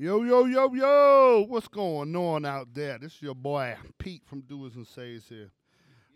Yo, yo, yo, yo, what's going on out there? This is your boy Pete from Doers and Sayers here.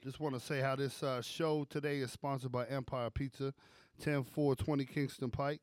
Just want to say how this uh, show today is sponsored by Empire Pizza, 10420 Kingston Pike,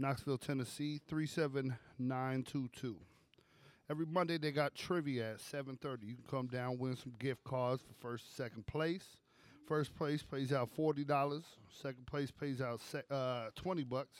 Knoxville, Tennessee, 37922. Every Monday they got trivia at 7.30. You can come down, win some gift cards for first second place. First place pays out $40. Second place pays out se- uh, 20 bucks.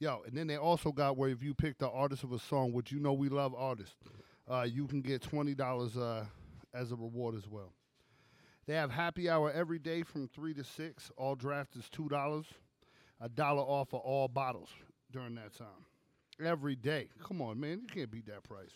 Yo, and then they also got where if you pick the artist of a song, which you know we love artists, uh, you can get twenty dollars uh, as a reward as well. They have happy hour every day from three to six. All draft is two dollars, a dollar off of all bottles during that time. Every day. Come on, man, you can't beat that price.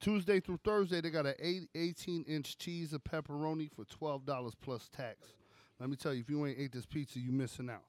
Tuesday through Thursday, they got an eight, 18 inch cheese of pepperoni for $12 plus tax. Let me tell you, if you ain't ate this pizza, you missing out.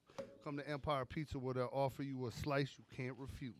Come to Empire Pizza where they'll offer you a slice you can't refuse.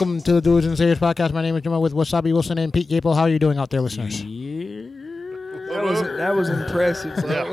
Welcome to the Doers and Sayers podcast. My name is Jamal with Wasabi Wilson and Pete Gable. How are you doing out there, listeners? That was that was impressive, bro.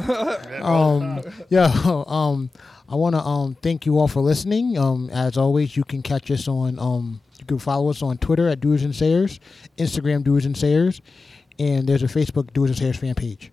Um, yeah, um, I want to um thank you all for listening. Um, as always, you can catch us on um, you can follow us on Twitter at Doers and Sayers, Instagram Doers and Sayers, and there's a Facebook Doers and Sayers fan page.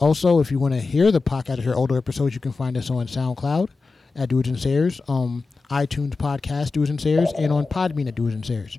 Also, if you want to hear the podcast or hear older episodes, you can find us on SoundCloud at Doers and Sayers, um, iTunes podcast Doers and Sayers, and on Podbean at Doers and Sayers.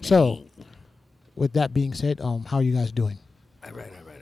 So, with that being said, um, how are you guys doing? All right, all right,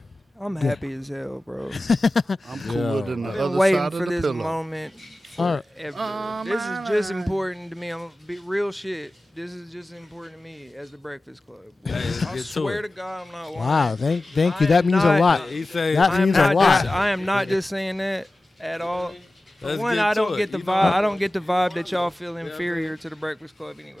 all right. I'm happy as hell, bro. I'm cooler Yeah. than the I've other been waiting side for of the this pillow. moment All right. ever. this is just important to me. I'm gonna be real shit. This is just important to me as the Breakfast Club. Hey, I get to swear to God, I'm not lying. Wow, thank thank you. That am means a lot. He say, That means a lot. just. I am not just saying that at all. For Let's one, I don't it. get the You know- vibe. I don't get the vibe that y'all feel inferior to the Breakfast Club anyway.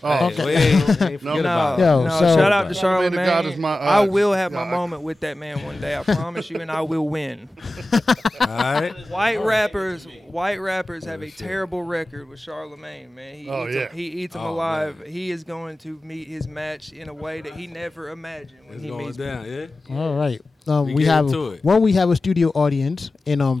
Oh, Hey, we ain't, ain't No. Yo, no, so- shout out to Charlamagne the God is my, uh, I will have my God. moment with that man one day. I promise you, and I will win. All right. White rappers, white rappers have a terrible record with Charlamagne. Man, he Oh, eats yeah. him, he eats him Oh, alive. He is going to meet his match in a way that he never imagined when It's he going meets down, me. yeah? All right. Um, We we have into it. one. We have a studio audience, and um,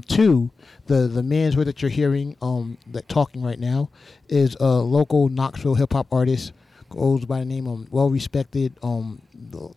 two, the the man's word that you're hearing um that talking right now is a local Knoxville hip hop artist goes by the name of well respected um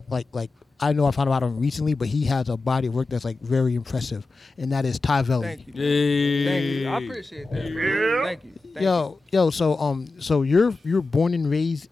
like like I know I found about him recently, but he has a body of work that's like very impressive, and that is Ty Velli. Thank you. Yeah. Thank you. I appreciate that. bro. Thank you. Thank Yo, yo, so um, so you're you're born and raised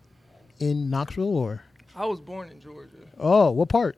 in Knoxville, or. I was born in Georgia, oh, what part?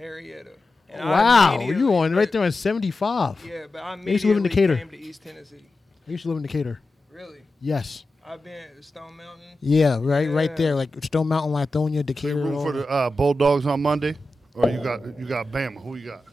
Marietta. And wow, immediately- you on right there on seventy five. Yeah, but I used to live in Decatur. came to East Tennessee. I used to live in Decatur. Really, Yes. I've been at Stone Mountain. Yeah, right, right there, like Stone Mountain, Lithonia, You Decatur. root all for the uh, Bulldogs on Monday, or you got you got Bama? Who you got?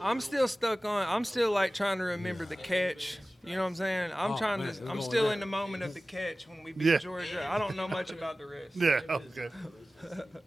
I'm still stuck on. I'm still like trying to remember the catch. You know what I'm saying? I'm Oh, trying man, to. I'm still down. in the moment of the catch when we beat Yeah. Georgia. I don't know much about the rest. Yeah, okay.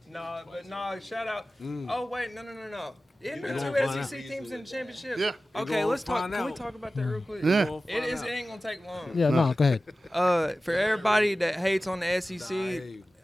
No, but no. Shout out. Oh wait, no, no, no, no. Isn't there two SEC teams in the championship? Yeah. Okay, let's talk. find Can we talk about that real quick? Yeah. We'll It find is. out. It ain't gonna take long. Yeah, no, go ahead. Uh, for everybody that hates on the SEC,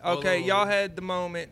okay, y'all had the moment.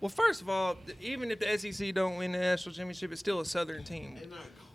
Well, first of all, even if the SEC don't win the national championship, it's still a Southern team.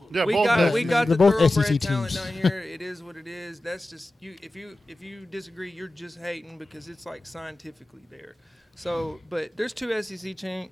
Yeah, we got best. we got They're the both SEC talent teams. down here. It is what it is. That's just you. If you if you disagree, you're just hating because it's like scientifically there. So, but there's two SEC cha-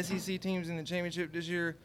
SEC teams in the championship this year.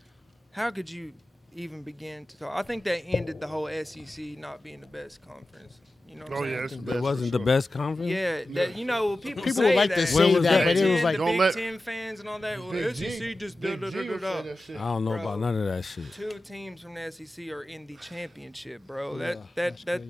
How could you even begin to talk? I think that ended the whole SEC not being the best conference. You know what Oh I'm yeah, saying? it's the It wasn't for the best conference? Yeah, that you know people, People say like to say When was that, that? but it was like, the Big let- Ten fans and all that. Well, Big SEC G- just Big da, da, G da, da, da. I don't know Bro. about none of that shit. Two teams from the SEC are in the championship, bro. That that that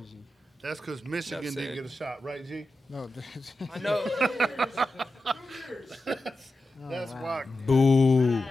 That's because Michigan Enough didn't get a shot, right, G? No, I know. That's why. Boo.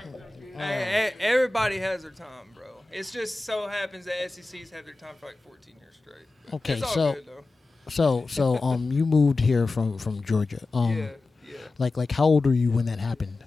Hey, e- everybody has their time, bro. It's just so happens that SECs have their time for like 14 years straight. okay, It's all so good though. So so um you moved here from from Georgia. Um yeah, yeah. like like how old were you when that happened?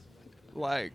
Like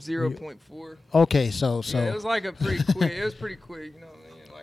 zero point four. Okay, so so yeah, it was like a pretty quick. It was pretty quick. You know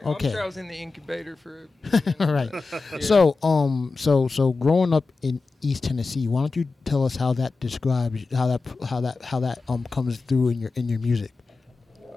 Okay. I'm sure I was in the incubator for. all right. Yeah. So um so so growing up in East Tennessee, why don't you tell us how that describes how that how that how that um comes through in your in your music?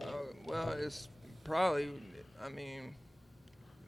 Uh, well, it's probably, I mean,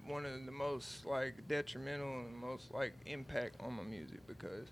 one of the most like detrimental and most like impact on my music because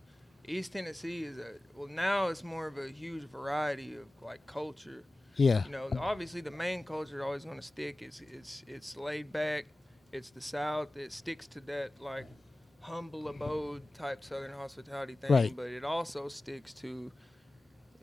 East Tennessee is a well now it's more of a huge variety of like culture. Yeah. You know, obviously the main culture always going to stick. It's it's it's laid back. It's the South. It sticks to that like humble abode type Southern hospitality thing. Right. But it also sticks to.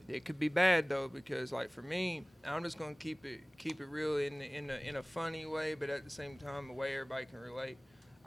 It could be bad though because like for me, I'm just gonna keep it keep it real in the, in a in a funny way, but at the same time a way everybody can relate.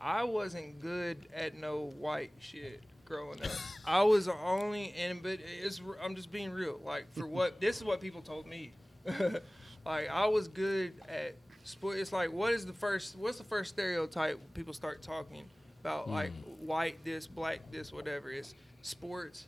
I wasn't good at no white shit growing up. I was the only and but it's I'm just being real. Like for what this is what people told me. like I was good at sport. It's like what is the first? What's the first stereotype people start talking about? Like white this, black this, whatever. It's sports,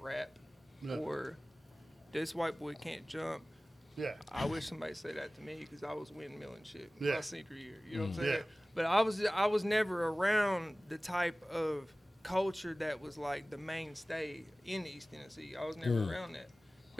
rap, Yeah. or this white boy can't jump. Yeah. I wish somebody said that to me because I was windmilling shit Yeah. my senior year. You know what I'm saying? Yeah. But I was I was never around the type of culture that was like the mainstay in East Tennessee. I was never Mm. around that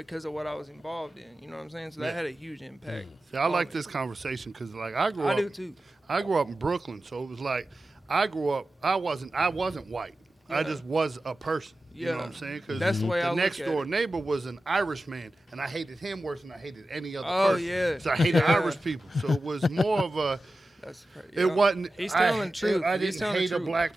because of what I was involved in. You know what I'm saying? So that Yeah. had a huge impact. Mm. See, I like me. this conversation because, like, I grew I up. do too. I grew up in Brooklyn, so it was like I grew up. I wasn't. I wasn't white. I just was a person. You know what I'm saying? Because That's the way I look next door neighbor was an Irish man, and I hated him worse than I hated any other Oh, person. yeah. So I hated Yeah. Irish people. So it was more of a. That's crazy. It wasn't. He's I- telling the truth. I didn't the hate a black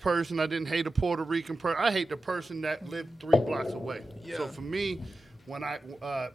person. I didn't hate a Puerto Rican person. I hate the person that lived three blocks away. Yeah. So for me, when I uh,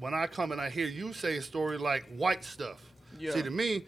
when I come and I hear you say a story like white stuff, Yeah. see to me,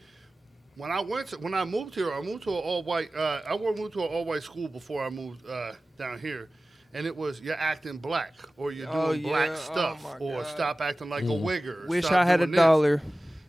when I went to, when I moved here, I moved to an all white. Uh, I moved to an all white school before I moved uh, down here. And it was you're acting black, or you're doing Oh, yeah. black Oh, stuff, my or God. stop acting like a wigger. Wish I had a this. dollar.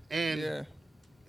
And Yeah.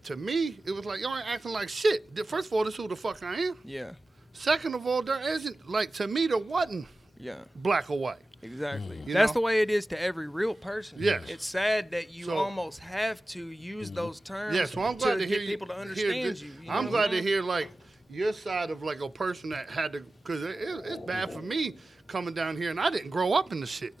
to me, it was like y'all ain't acting like shit. First of all, this is who the fuck I am. Yeah. Second of all, there isn't like to me there wasn't Yeah. black or white. Exactly. Mm. You That's know? the way it is to every real person. Yes. It's sad that you So- almost have to use mm-hmm. those terms. Yeah, so I'm glad to, to hear get you- people to understand this. you. you. know I'm what glad to hear like your side of like a person that had to because it, it, it's bad for me coming down here and I didn't grow up in the shit.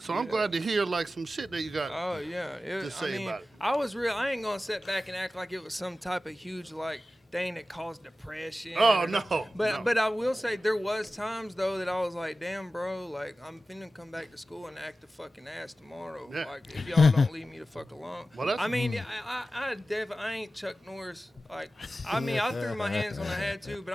So I'm Yeah. glad to hear like some shit that you got. Oh yeah, it, to I say mean, about it. I was real. I ain't gonna sit back and act like it was some type of huge like thing that caused depression. Oh, no, But no. but I will say there was times though that I was like, damn, bro, like I'm finna come back to school and act a fucking ass tomorrow. Yeah. Like if y'all don't leave me the fuck alone. Well, that's- I mean, mm. I I, I, def- I ain't Chuck Norris. Like I mean, I threw my hands when I had to, but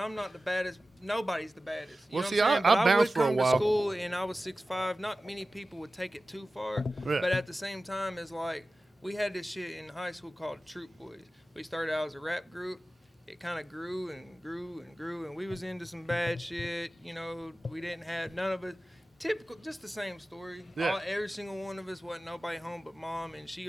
I'm not the baddest. Nobody's the baddest. You Well, know see, what I'm I- saying? But I I bounced would for a while. to school and I was six five. Not many people would take it too far, Yeah. but at the same time, it's like we had this shit in high school called Troop Boys. We started out as a rap group. It kind of grew and grew and grew, and we was into some bad shit. You know, we didn't have none of it. Typical, just the same story. Yeah. All, every single one of us wasn't nobody home but mom, and she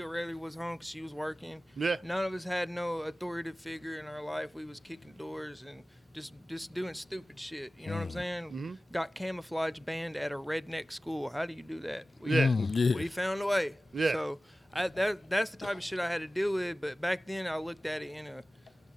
rarely was home because she was working. Yeah. None of us had no authoritative figure in our life. We was kicking doors and just just doing stupid shit. You know what I'm saying? Mm-hmm. Got camouflage banned at a redneck school. How do you do that? We, Yeah. Yeah. we found a way. Yeah. So I, that that's the type of shit I had to deal with. But back then I looked at it in a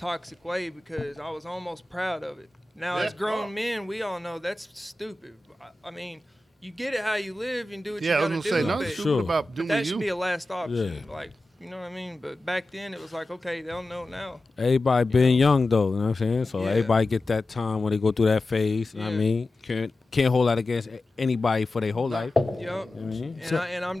toxic way because I was almost proud of it. Now Yeah. as grown Oh. men, we all know that's stupid. I, I mean, you get it how you live and do what yeah, I you was gotta gonna say nothing stupid Sure. about but doing that should be a last option. Yeah. Like you know what I mean? But back then it was like, okay, they'll know now. Everybody being young though, you know what I'm saying? So Yeah. everybody get that time when they go through that phase. You know what I mean? Can't can't hold out against anybody for their whole life. Yep. You know I mean? and, So- I, and I'm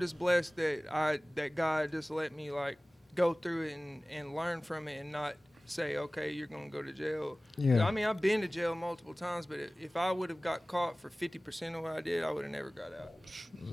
just blessed that I that God just let me like go through it and, and learn from it and not say okay you're gonna go to jail. Yeah. I mean I've been to jail multiple times, but if, if I would have got caught for 50% of what I did, I would have never got out.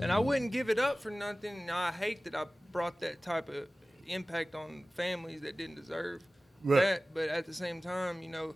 And I wouldn't give it up for nothing. And I hate that I brought that type of impact on families that didn't deserve Right. that. But at the same time, you know,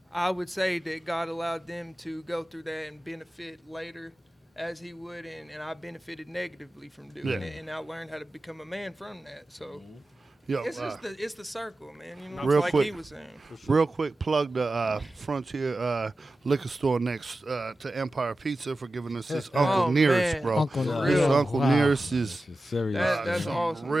I would say that God allowed them to go through that and benefit later as he would and, and I benefited negatively from doing Yeah. it and I learned how to become a man from that. So mm-hmm. Yo, It's uh, just the it's the circle, man. You know, Real like quick. he was saying. Real quick, plug the uh, Frontier uh, liquor store next uh, to Empire Pizza for giving us this Oh, Uncle Nearest, man. bro. Uncle For This. Uncle Wow. Nearest is Serious. That- that's some awesome, bro.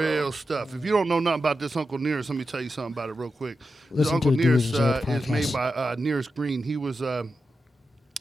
real stuff. If you don't know nothing about this Uncle Nearest, let me tell you something about it real quick. This Listen Uncle to Nearest uh, is made by uh, Nearest Green. He was uh,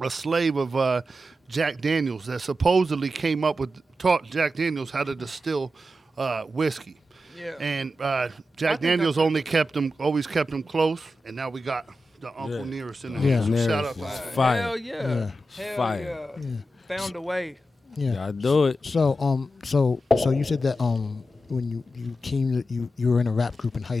a slave of uh, Jack Daniels that supposedly came up with taught Jack Daniels how to distill uh, whiskey. Yeah. And uh, Jack think Daniels only kept him, always kept him close, and now we got the Uncle Yeah. Nearest in Yeah. there. So Nearest shout out to fire. Hell yeah. Hell Fire. yeah. Found a way. Yeah. Yeah, I do it. So um so so you said that um when you you came to, you you were in a rap group in high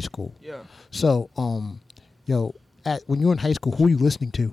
school. Yeah. So um yo at when you were in high school, who were you listening to?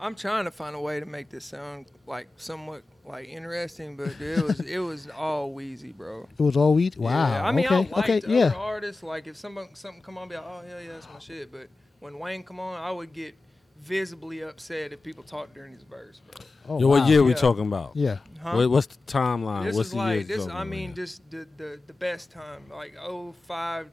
I'm trying to find a way to make this sound like somewhat like interesting, but it was it was all Weezy, bro. It was all weed. Wow. Yeah, I mean, okay. I liked okay. other Yeah. artists. Like if somebody something come on, be like, oh hell yeah, that's my shit. But when Wayne come on, I would get visibly upset if people talk during his verse, bro. Oh, Yo, what wow. year we talking about? Yeah. Huh? What, what's the timeline? this what's is the like years this. talking I about? mean, just the, the the best time, like 05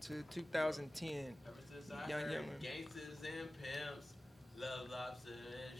to 2010. Ever since I Young, heard young. gangsters and pimps, love lobster and shrimp,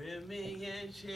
remy and chicken.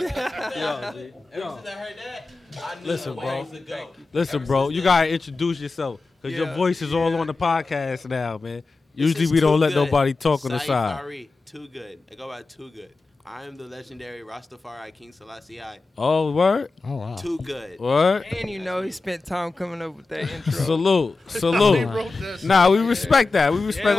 Yo, dude. Ever Yo. since I heard that, I knew Listen, bro. to go. Listen, bro, you gotta introduce yourself because your voice is all yeah. on the podcast now, man. Usually is we don't Too let Good. nobody talk on the Saeed side. Fareed, too good. I go by too good. I am the legendary Rastafari King Selassie I. Oh, word, Oh wow. Too good. word. And you know, he spent time coming up with that intro. Salute, salute. wrote. Nah, we respect that. We respect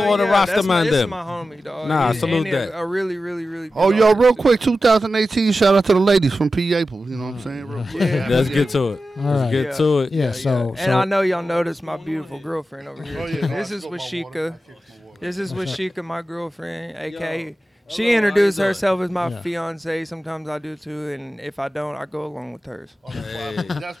Yeah, all the yeah, roster that's my, man this is them. my homie, dog. Nah, And- salute and that. A really, really, really. Oh, yo, artist, real too. quick, 2018, shout out to the ladies from P. April. You know what I'm mm. saying? Real quick. Yeah. Let's get to it. All Let's right. get Yeah. to it. Yeah, so and so I know y'all noticed my beautiful oh, girlfriend over oh, here. Oh, yeah. This is spilled with my water. Shika. I kicked my water. This is Washika, my girlfriend, aka. Yo. She Hello, introduced herself as my Yeah. fiance. Sometimes I do too, and if I don't, I go along with hers. Oh, that's, why I, that's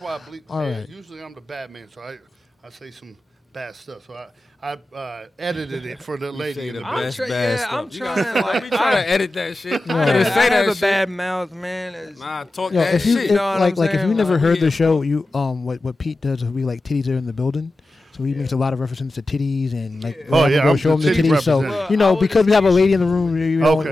why I bleep. All yeah, right. Usually I'm the bad man, so I, I say some bad stuff. So I, I uh, edited it for the lady. in the the I'm back. best try- bad yeah, stuff. I'm You trying gotta- to, like, we try I- to edit that shit. I, Yeah. Just I say have that a shit. bad mouth, man. It's- Nah, talk Yo, that if you shit. if, You know what like I'm like if you never Like, heard yeah. the show, you um what what Pete does, we like titties are in the building. So he makes a lot of references to titties and like Yeah. Oh, yeah, go I'm show him the the titty titties. So you know because we have a lady in the room, you don't Okay.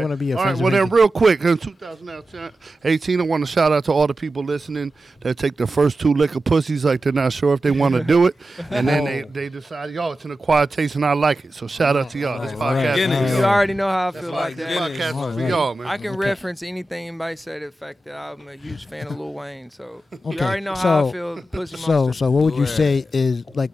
want to be All right. offensive. Well, then, real quick, in 2018, I want to shout out to all the people listening that take the first two lick of pussies like they're not sure if they want to do it, and then they, they decide, yo, it's an acquired taste and I like it. So shout out to y'all. This podcast, right. is You already know how I feel why like that. podcast All is for y'all, man. I can Okay. reference anything anybody say the fact that I'm a huge fan of Lil Wayne. So you already know how I feel. Pussy So monster. so what would you say is like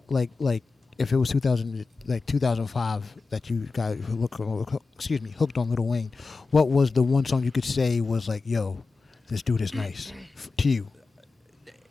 like like if it was 2000 like 2005 that you got look, excuse me hooked on Little Wayne, what was the one song you could say was like yo, this dude is nice to you?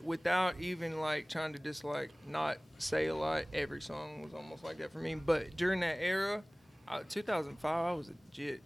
without even like trying to just like not say a lot, every song was almost like that for me. But during that era, I, 2005, I was a jit.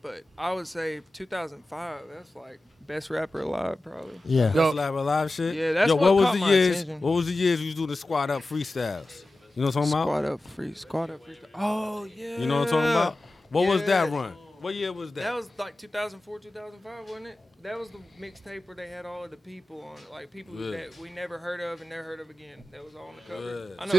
But I would say 2005, that's like best rapper alive, probably. Yeah. That's Yo. live live shit. Yeah, that's Yo, what was the my years? attention. What was the years we was doing the squad up freestyles? You know what I'm talking about? Squad up free, squad up free. Oh yeah. You know what I'm talking about? What was that run? What year was that? That was like 2004, 2005, wasn't it? That was the mixtape where they had all of the people on, it, like people Yeah. that we never heard of and never heard of again. That was all on the cover. Yeah. I know See,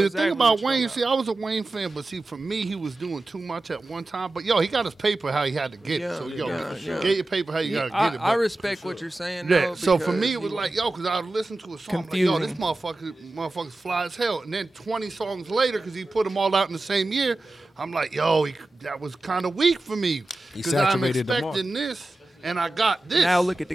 the exactly thing about Wayne, see, I was a Wayne fan, but see, for me, he was doing too much at one time. But yo, he got his paper how he had to get Yeah, it. So yo, yeah, yeah. get your paper how you Yeah, gotta I, get it. I but- respect what you're saying. Yeah. though, So for me, it was like yo, because I would listen to a song, like, yo, this Confusing. motherfucker, motherfucker's fly as hell. And then 20 songs later, because he put them all out in the same year, I'm like, yo, he, that was kind of weak for me. He Because I'm saturated the market. expecting this, and I got this. now look at the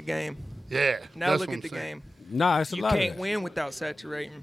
game. yeah. Now look at the saying. game. nah, it's a You lot. can't of win without saturating.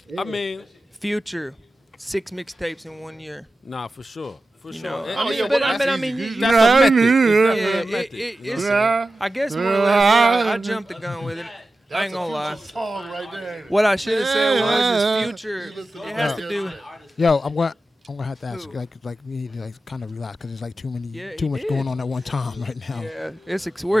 that. I mean, Future, six mixtapes in one year. nah, for sure, for You sure. know, And- I Oh, mean, yeah, but well, I mean, I mean, you, That's a method. Yeah, it, it, it's, what I'm saying? I guess more or less. Yeah, I jumped the gun with it. I ain't gonna lie. Song right there. What I should have said was, is future. It has to do. Yo, I'm going. I'm gonna have to ask, Who? like, like we need to like kind of relax because there's like too many, Yeah, too much did. going on at one time right now. Yeah, it's ex- we're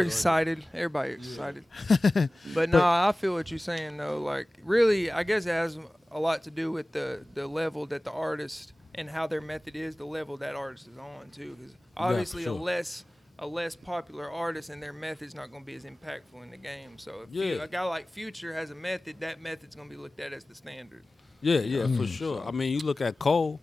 excited. Everybody excited. but no, I feel what you're saying though. Like really, I guess it has a lot to do with the the level that the artist and how their method is, the level that artist is on too. Because obviously, sure. a less a less popular artist and their method's not going to be as impactful in the game. So if you, Yeah. a guy like Future has a method, that method's going to be looked at as the standard. Yeah, yeah, mm. for sure. I mean, you look at Cole.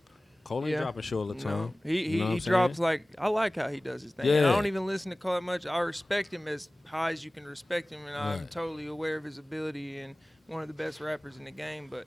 Cole ain't Yeah. dropping shit all the No. time. He he, You know he drops like I like how he does his thing. Yeah. I don't even listen to Cole that much. I respect him as high as you can respect him, and I'm totally aware of his ability and one of the best rappers in the game. But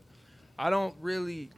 I don't really,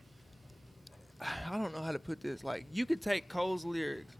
I don't know how to put this. Like you could take Cole's lyrics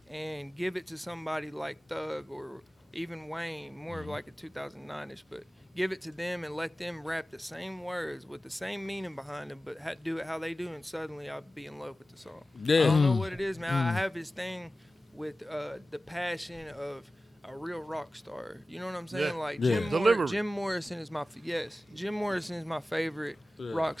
and give it to somebody like Thug or even Wayne, more Mm-hmm. of like a 2009ish, but give it to them and let them rap the same words with the same meaning behind them, but ha- do it how they do, and suddenly I'll be in love with the song. I don't know what it is, man. I have this thing with uh, the passion of a real rock star. You know what I'm saying? Yeah. Like Yeah. Jim, Mor- Jim Morrison is my f- yes. Jim Morrison is my favorite Yeah. rock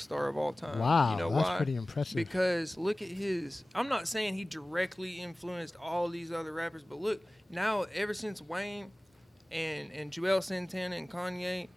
star of all time. Wow, you know that's why? pretty impressive. Because look at his. I'm not saying he directly influenced all these other rappers, but look now. Ever since Wayne and and Juelz Santana and Kanye,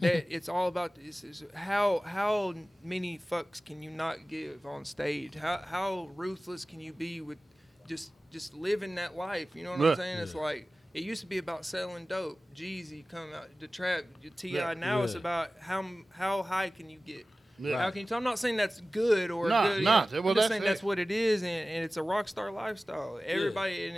that it's all about this. Is how how many fucks can you not give on stage? How how ruthless can you be with just just living that life? You know what Right. I'm saying? It's like. It used to be about selling dope. Jeezy come out, the trap, Ti. Yeah. Now it's about how how high can you get? Yeah. How can you? So I'm not saying that's good or Nah, good. nah, I'm just that's saying it. that's what it is, and, and it's a rock star lifestyle. Everybody and,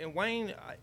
and Wayne, I,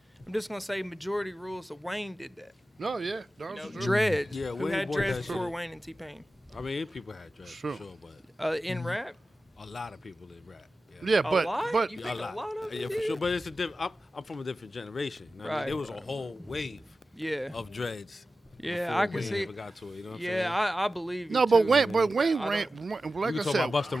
I'm just gonna say majority rules. So Wayne did that. No, yeah, no, You know, true. dreads. Yeah, who Wayne had bought dreads that shit. before Wayne and T-Pain? I mean, people had dreads Sure. for sure, but Uh, in rap, a lot of people did rap. Yeah, a but lot. but you think a lot of yeah, it for did? sure. But it's a different. I'm, I'm from a different generation. You know what I Right. mean, it was a whole wave Yeah, of dreads. Yeah, I can Wayne see. ever got to it. You know what I'm Yeah. I, I believe. no, but too. Wayne, but Wayne ran, like we I talk said, about Busta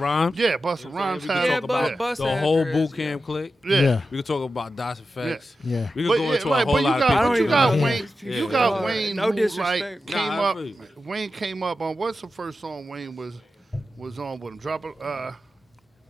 Rhymes. yeah, Busta Rhymes what I'm had? Yeah, talk but about Busta the whole Boot Camp Clik. yeah. Yeah. We could talk about Das EFX. Yeah. We could But, go into like, a whole lot got, of but you got Wayne, you got Uh, Wayne, no who, like disrespect. came up. Wayne came up on what's the first song Wayne was was on with him? Drop it. Uh,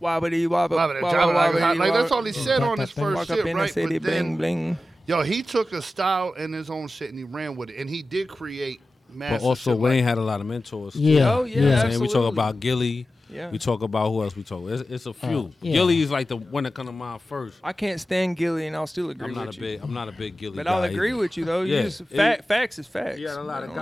Wobbity wobble, Wobble, wobble, drop it like, wobbity, like that's wobble. all he said Drop on that his thing. first Walk up shit, in the right? city, But then, bling bling. Yo, he took a style and his own shit and he ran with it, and he did create massive. But also, shit Wayne like, had a lot of mentors. too. Yeah. Oh, yeah, You know oh, what I'm yeah. saying? We talk about Gillie. Yeah. We talk about who else we talk. It's, it's a uh, few. yeah. Gillie is like the one that come to mind first. I can't stand Gillie, and I'll still agree I'm not a with you. big. I'm not a big Gillie But guy. I'll agree either. with you though. You Yeah. just It- facts is facts. You had a lot You of know?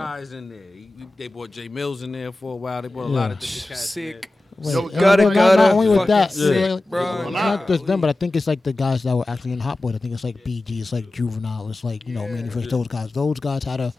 guys in there. He, they brought Jay Mills in there for a while. They brought a lot of Yeah. different cats. Sick. Wait, Yo, and gutter, not, gutter, not only with that, sick, yeah, bro. not just them, but I think it's like the guys that were actually in Hot Boy. I think it's like BG, it's like Juvenile, it's like you know, Yeah. Mannie Fresh. Those guys, those guys had a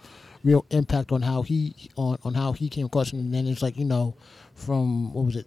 real impact on how he on on how he came across, and then it's like you know, from what was it,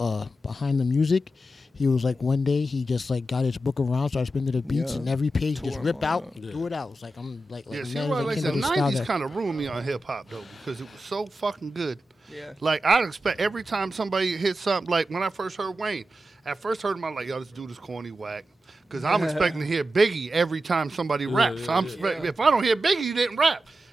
uh, behind the music. He was like one day he just like got his book around, started spinning the beats, Yeah. and every page Tore just 'em rip out, out. Yeah. do it out. It's like I'm like like yeah, see, man, well, like, like I you said, know, the '90s kind of ruined me on hip hop though because it was so fucking good. Yeah. Like I'd expect every time somebody hits something, like when I first heard Wayne, at first heard him, I'm like, yo, this dude is corny whack. Because I'm expecting to hear Biggie every time somebody raps. so I'm yeah, expect- yeah. if I don't hear Biggie, you didn't rap.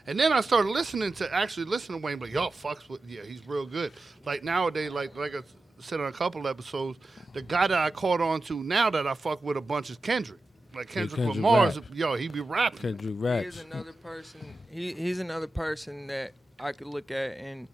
And then I started listening to actually listen to Wayne, but y'all fucks with, yeah, he's real good. Like nowadays, like like I said on a couple episodes, the guy that I caught on to now that I fuck with a bunch is Kendrick. Like Kendrick, Kendrick Lamar's, rap. yo, he be rapping. Kendrick He raps. is another person. He he's another person that I could look at and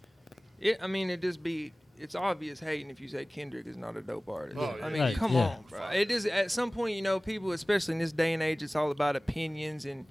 it. I mean, it just be. It's obvious hating if you say Kendrick is not a dope artist. Oh, yeah. I mean, Right, come yeah. on, bro. It is at some point, you know, people, especially in this day and age, it's all about opinions and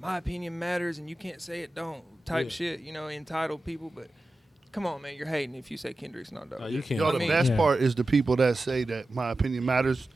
my opinion matters, and you can't say it don't type Yeah. shit. You know, entitled people, but come on, man, you're hating if you say Kendrick's not dope. No, you can't. Yo, I the mean- best Yeah. part is the people that say that my opinion matters,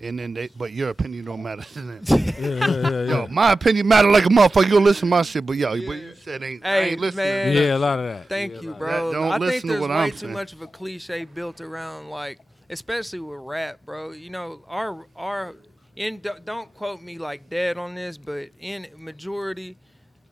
and then they, but your opinion don't matter. Yeah, yeah, yeah, yo, my opinion matter like a motherfucker. You'll listen to my shit, but yo, Yeah. what you said ain't, I ain't listening. man. yeah. a lot of that. Thank Yeah, you, bro. That- don't I think listen to there's what way I'm too saying. much of a cliche built around like, especially with rap, bro. You know, our our in don't quote me like dead on this, but in majority,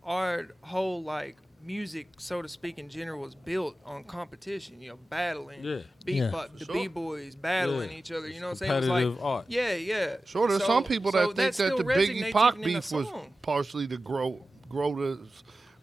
our whole like music, so to speak, in general, was built on competition. You know, battling, Yeah. beat Yeah. bu- the Sure. b boys battling Yeah. each other. You know what I'm saying? It was like, competitive art. yeah, yeah. Sure, there's So- some people so that think that still the Biggie Pac even in a beef was partially to grow, grow the,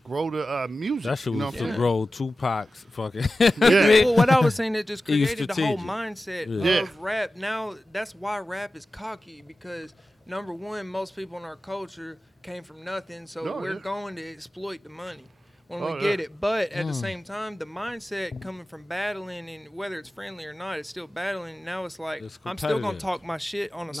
grow the uh, music. That shit you know was what to I'm saying? grow Tupac's fucking. Yeah. well, what I was saying that just created the whole mindset Yeah. of rap. Now that's why rap is cocky because number one, most people in our culture came from nothing, so No, we're yeah. going to exploit the money. When Oh, we get yeah. it. But at Mm. the same time, the mindset coming from battling and whether it's friendly or not, it's still battling. Now it's like It's I'm still gonna talk my shit on a for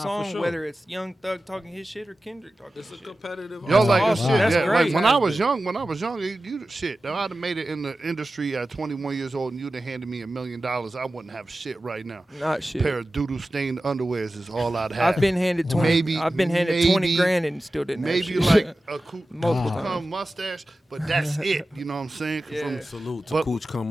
song, sure. whether it's Young Thug talking his shit or Kendrick talking It's a his shit. competitive. Yo, That's like awesome. shit. That's yeah, great. Like when I was young, when I was young, you, you shit. If I'd have made it in the industry at 21 years old, and you'd have handed me a million dollars, I wouldn't have shit right now. Not shit. A pair of doodle stained underwears is all I'd have. I've been handed twenty. Maybe- I've been handed twenty grand and still didn't. have maybe shit. like a Cooch Multiple Cum mustache, but that's it. You know what I'm saying? Yeah. From- Yeah. Salute to But- Cooch Cum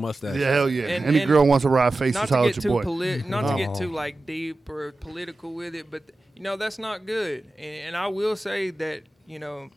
Mustache. yeah, hell yeah. And- Any and girl wants to ride faces, not to holla get too your boy. polit- not to get too like deep or political with it, but you know that's not good. And, and I will say that you know,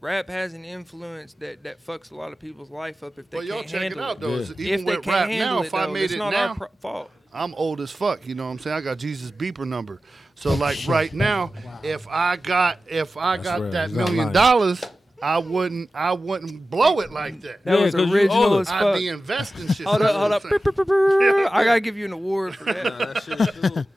rap has an influence that that fucks a lot of people's life up if they But y'all can't check it out though. Yeah. It's- If Even they with can't rap handle now, it, if I though, made it's it not now, our pro- fault. I'm old as fuck. You know what I'm saying? I got Jesus beeper number. So like right now, if I got if I That's got real. that He's million lying. dollars, I wouldn't I wouldn't blow it like that. That Yeah, was 'cause you original older. as I'd fuck. be investing shit. Hold up, hold up. I'm Brr, saying. brr, brr, brr. I gotta give you an award for that. Nah, that shit is true.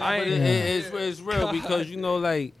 I But ain't- it- it- it's, it's real because you know, like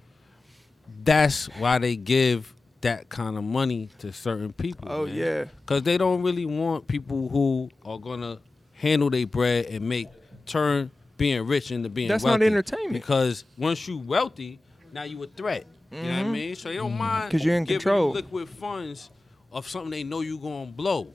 that's why they give that kind of money to certain people. Oh man. yeah. because they don't really want people who are gonna handle their bread and make turn being rich into being That's not entertainment. Because once you wealthy, now you a threat. You know what I mean? So they don't mind Mm-hmm. 'Cause you're in giving control. You liquid funds of something they know you're gonna blow.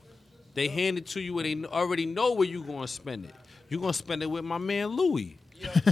They hand it to you and they kn- already know where you're gonna spend it. You're gonna spend it with my man Louis.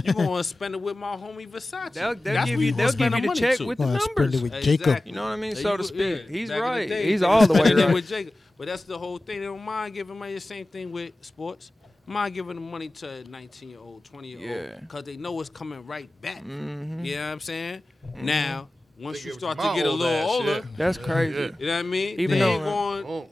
You're gonna spend it with my homie Versace. They'll, they'll That's give where you gonna they'll spend give you the money check to. with the Well, I spend numbers. it with Jacob. Exactly. You know what I mean? So to speak. yeah, He's back in the right. day, He's all the way spending it right. with Jacob. But that's the whole thing. They don't mind giving money. The same thing with sports. Mind giving the money to a 19 year old, 20 year old, Yeah. because they know it's coming right back. Mhm. You know what I'm saying? Now, once They you start to to get a little ass, older, yeah. That's crazy. Yeah. you know what I mean? Even they though- ain't going. Oh,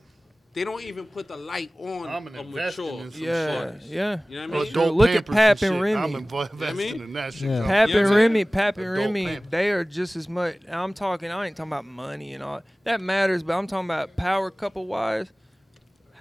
They don't even put the light on I'm a investing mature. in some Yeah, shit. yeah. You know what I mean? don't Look at pamper Pap some and shit. Remy. I'm investing I mean? in that shit. Yeah. Pap You know and Remy, Pap and Remy, pamper. they are just as much. I'm talking. I ain't talking about money and all that matters, but I'm talking about power couple wise.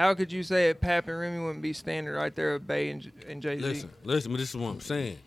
How could you say that Pap and Remy wouldn't be standing right there with Bey and, and Jay Z? Listen, listen, but this is what I'm saying.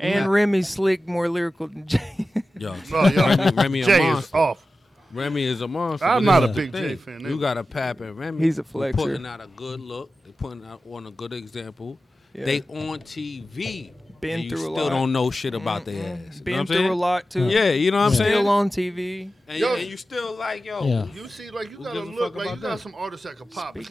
And Remy's slick, more lyrical than Jay. Yo, Oh, yo, Remy, Remy a Jay is off. Remy is a monster. I'm not a is the big Jay thing. fan, You got a Pap and Remy. He's a who flexer. Putting out a good look. They putting out on a good example. Yeah. They on TV. Been and you through a still don't know shit about mm-hmm. their ass. You know what Been through saying? a lot too. Yeah, you know what I'm Yeah. saying. Still on TV. and, Yo. and you still like yo. Yeah. You see, like you Who gotta a look like you got that? some artists that could pop. It's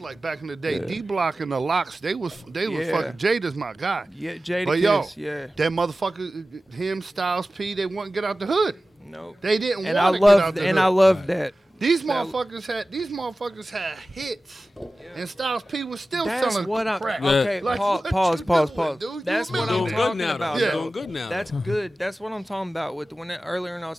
like back in the day, Yeah. D Block and the LOX. They was they was Yeah. fucking Jada's my guy. Yeah, Jada But yo, Kiss. Yeah. that motherfucker, him, Styles P, they wouldn't get out the hood. No. They didn't And I want to get out love and hood. I love that. These that- motherfuckers had these motherfuckers had hits, and Styles P was still That's selling what I'm. crack. Yeah. Okay, Like, pause, what pause, you pause, doing, pause. dude? You That's what million I'm doing dollars. talking good now. about. Though. Yeah. Doing good now. That's good. That's what I'm talking about with when earlier when I was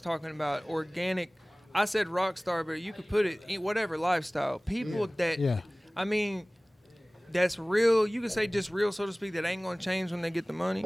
talking about organic. I said rock star, but you could put it in whatever lifestyle. People that, Yeah. I mean, that's real. You could say just real, so to speak. That ain't gonna change when they get the money,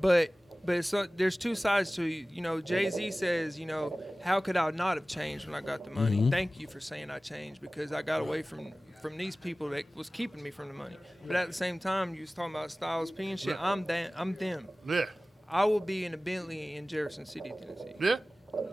but but so, there's two sides to you. You know, Jay Z says, you know, how could I not have changed when I got the money? Mm-hmm. Thank you for saying I changed because I got away from from these people that was keeping me from the money. But at the same time, you was talking about Styles P and shit. I'm them. I'm them. Yeah, I will be in a Bentley in Jefferson City, Tennessee. yeah.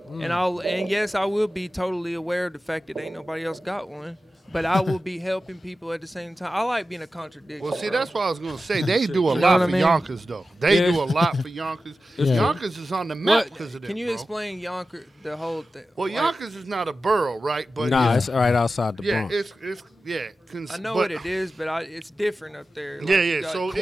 And I'll and yes, I will be totally aware of the fact that ain't nobody else got one. But I will be helping people at the same time. I like being a contradiction. Well, see, bro. that's what I was gonna say. They do a You lot what I for mean? Yonkers, though. They Yeah. do a lot for Yonkers. Yeah. Yonkers is on the map because of that. can you bro. explain Yonkers the whole thing? Well, Like, Yonkers is not a borough, right? But Nah, yeah, it's right outside the yeah, Bronx. it's it's yeah. Cons- I know but- what it is, but I, it's different up there. Like, Yeah, yeah, so it's-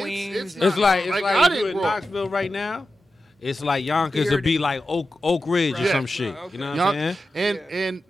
Queens it's and- It's like it's Like, like, I you in. Knoxville right now. It's like Yonkers Here would be like Oak Oak Ridge or Yeah. some shit. Right, You know what Yon- I'm saying? and Yeah. and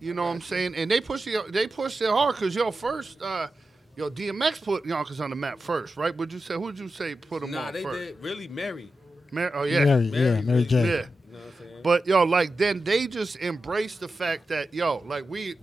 you know what I'm saying, and they push the they push it hard because yo first, uh, yo DMX put Yonkers on the map first, right? Would you say who would you say put them Nah, on they first? did really Mary. Mar- oh yeah, Mary, yeah, Mary, Mary J. yeah. You know what I'm saying? But yo, like then they just embrace the fact that yo, like we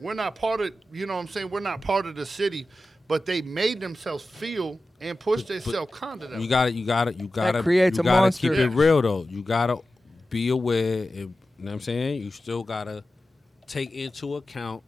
we're not part of you know what I'm saying, we're not part of the city, but they made themselves feel and pushed themselves contra them. You got it. You got it. You got to creates You a got to monster. keep it real though. You got to be aware. And, you know what I'm saying? You still got to take into account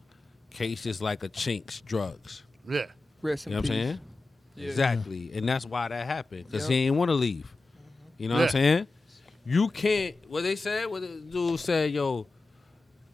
cases like a Chinx Drugz. yeah. Rest You know what I'm saying? Yeah. Exactly. And that's why that happened. Because Yep. he ain't want to leave. You know what I'm saying? You can't, what they said, what the dude said, yo,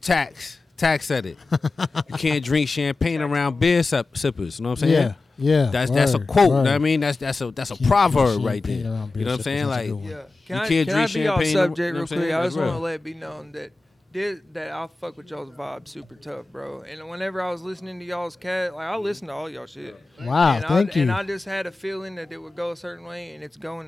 tax, tax at it. you can't drink champagne around beer sip- sippers. You know what I'm saying? Yeah, yeah. That's that's a word, quote. word. I mean, that's that's a that's a Can't proverb drink right there. You know what I'm saying? sippers, that's a Like. Yeah. Can You I, can't can I drink be off champagne, you know subject real quick? I just want to let it be known that this, that I fuck with y'all's vibe super tough, bro. And whenever I was listening to y'all's cat, like I listen to all y'all shit. Wow, and thank I, you. And I just had a feeling that it would go a certain way, and it's going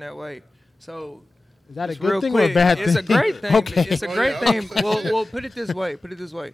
that way. So Is that a Just good thing quick, or a bad it's thing? a great thing. okay. It's a Oh, great yeah. thing. Well, well, put it this way. Put it this way.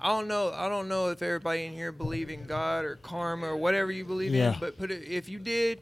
I don't know. I don't know if everybody in here believe in God or karma or whatever you believe Yeah. in. But put it. If you did,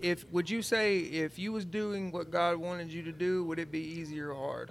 if would you say if you was doing what God wanted you to do, would it be easy or hard?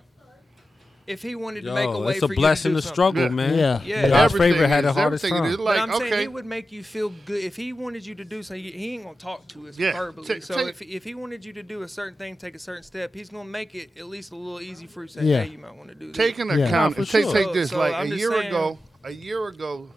If He wanted to make a Yo, way it's a for blessing you to to do struggle, Yeah. man. Yeah. Yeah. God's Everything favorite had the is- hardest everything time. is But I'm saying okay. he would make you feel good if he wanted you to do something. He ain't gonna talk to us Yeah, verbally. take- so take- if if he wanted you to do a certain thing, take a certain step, he's gonna make it at least a little easy for you. to Say, Yeah. hey, you might want to do this. Take into Yeah. account. No, for take, sure. take this. So- like I'm a just year saying- ago. A year ago.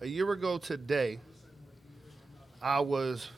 A year ago today. I was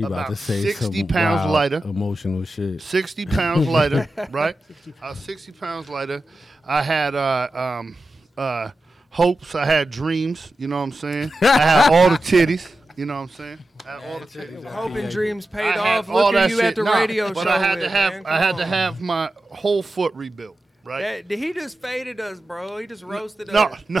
He about, About to say 60 some pounds wild, lighter. emotional shit. 60 pounds lighter, right? I was 60 pounds lighter. I had uh, um, uh, hopes. I had dreams. You know what I'm saying? I had all the titties. You know what I'm saying? I had all the titties. Hoping dreams paid I off. all Look at you shit. at the Nah, radio but show. I had to have. man. I had Come to have my whole foot rebuilt, right? That, did he just faded us, bro? He just roasted no, us. no,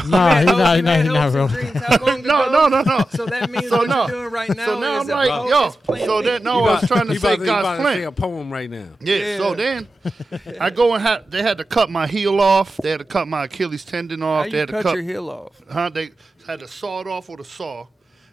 Nah, he You had not, he hopes- not, he not, hopes bro. and dreams how long no, no, no, no. So that means So what no. you're doing right now So now is I'm a like, poet yo. So me. that no, I was trying to say about, you about God's to say a poem right now. Yeah, So then I go and have. They had to cut my heel off. They had to cut my Achilles tendon How off. you They had to cut, cut. your heel off? huh? They had to saw it off with a saw,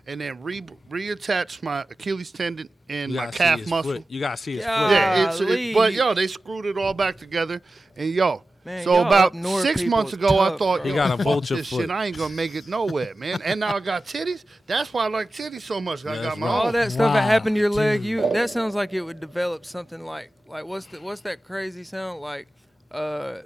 and then re reattach my Achilles tendon and my calf muscle. foot. You gotta see his Yeah. foot. Yeah, it's, it, but yo, they screwed it all back together, and yo. Man, so about six months is ago, I thought, bro. You got a fuck vulture this foot. shit. I ain't gonna make it nowhere, man. And now I got titties. That's why I like titties so much. I got my right. All that stuff that happened to your leg, you that sounds like it would develop something like like what's the what's that crazy sound like? Uh,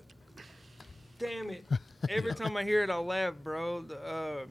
damn it! Every time I hear it, I laugh, bro. The uh,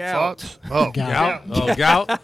gout. Thoughts? Oh, Gout. Oh, gout.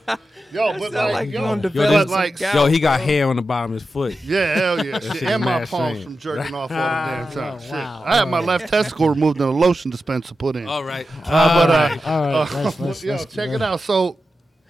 Yo, but like, like you yo, gonna but like, gout. Yo, he got bro. hair on the bottom of his foot. Yeah, hell yeah. Shit. shit And my palms strange. from jerking off all the damn time. Oh, Shit. wow. I had my left testicle removed and a lotion dispenser put in. All right. Uh, but uh, All right, uh, let's- let's- yo, let's- check it out. So,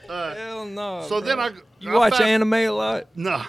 uh, Hell no. so bro. then I you I watch fast, anime a lot. Nah,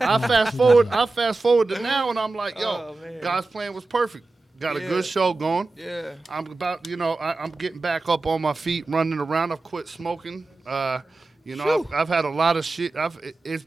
I fast forward. I fast forward to now, and I'm like, yo, Oh. God's plan was perfect. Got a good show going. Yeah. I'm about, you know, I, I'm getting back up on my feet, running around. I've quit smoking. Uh, you know, I've, I've had a lot of shit. I've it, it's.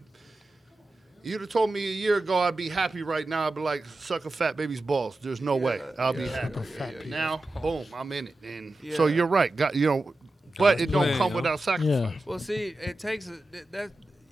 You'd have told me a year ago I'd be happy right now. I'd be like, suck a fat baby's balls. There's no way I'll be yeah, happy. yeah, yeah, now, boom, I'm in it, and so you're right. Got you know, but God's it don't plan, come yo. without sacrifice. Well, see, it takes a that- that.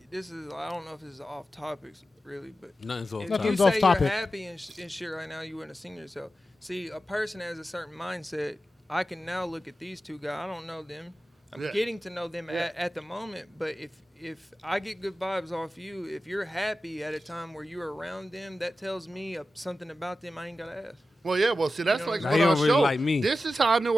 This is I don't know if this is off topics really, but Nothing's off if topic. you Nothing's off say you're happy and, sh- and shit right now, you wouldn't have seen yourself. See, a person has a certain mindset. I can now look at these two guys. I don't know them. I'm Yeah. getting to know them at, at the moment, but if if I get good vibes off you, if you're happy at a time where you're around them, that tells me something about them I ain't gotta ask. Well, yeah. Well, see, that's You know like what I'm what saying? our don't really show. like me. This is how I knew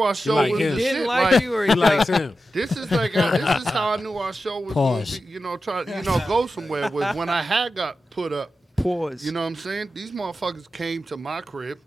our show like was him. Didn't shit. like, you or He likes him. This is like uh, this is how I knew our show was Pause. be, you know try you know go somewhere was when I had got put up. Pause. You know what I'm saying? These motherfuckers came to my crib.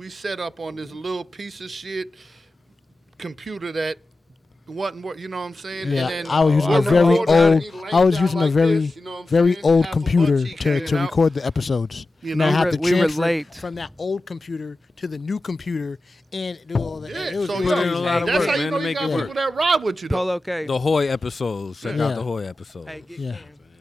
We set up on this little piece of shit computer that wasn't what you know what I'm saying. Yeah, and then I was using a very old. I was down using a very, this, you know very saying? old Half computer to, to record the episodes. You and I know, have we to we relate. from that old computer to the new computer and do all that. Yeah, it was, so it was yo, put in a lot of that's work, how you man, know you got work. people that ride with you though. Polo K. The Hoy episodes. Check Yeah. out the Hoy episode. Hey, get Yeah.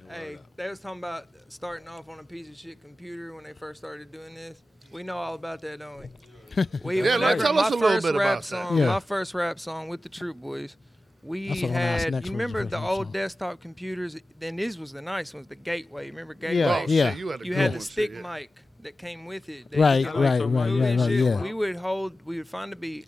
Hey, they was talking about starting off on a piece of shit computer when they first started doing this. We know all about that, don't we? we Yeah, like, tell us a little bit rap about that. Yeah. My first rap song with the Troop Boys. We That's what I'm gonna ask had, you remember the the old song. desktop computers? Then this was the nice ones, the Gateway. Remember Gateway? Yeah, Oh, yeah. shit, you had, a You had the stick shit, yeah. mic that came with it. that Right, you could, right, right, right, right, yeah. We would hold, we would find the beat,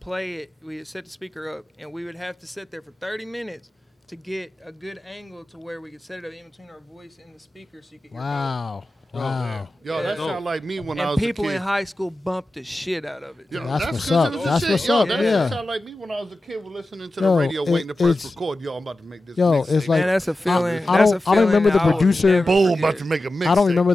play it, we would set the speaker up, and we would have to sit there for 30 minutes to get a good angle to where we could set it up in between our voice and the speaker so you could hear both. Oh, wow. Wow. Yo, Yeah. that Dope. sound like me when I was people a kid. And people in high school bumped the shit out of it. Yo, That's that's what's up. That's shit. what's Yo, up, That yeah. sound like me when I was a kid, was listening to Yo, the radio, it- waiting to press record. Yo, I'm about to make this. Yo, mixtape. it's like Man, that's a feeling. I that's don't- a I feeling don't remember the producer- boom, about to make a mixtape. I don't remember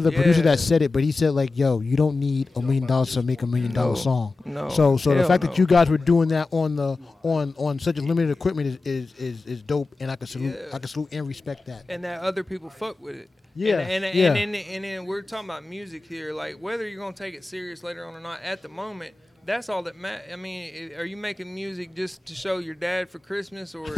the producer that said it, but he said like, "Yo, you don't need a million dollars to make a million dollar song." No. So, so the fact that you guys were doing that on the on on such a limited equipment is is, is, is dope, and I can salute I can salute and respect that. and that other people fuck with it. Yeah, and and, yeah. and, then, and then we're talking about music here, like whether you're gonna take it serious later on or not. At the moment, that's all that matters. I mean, are you making music just to show your dad for Christmas, or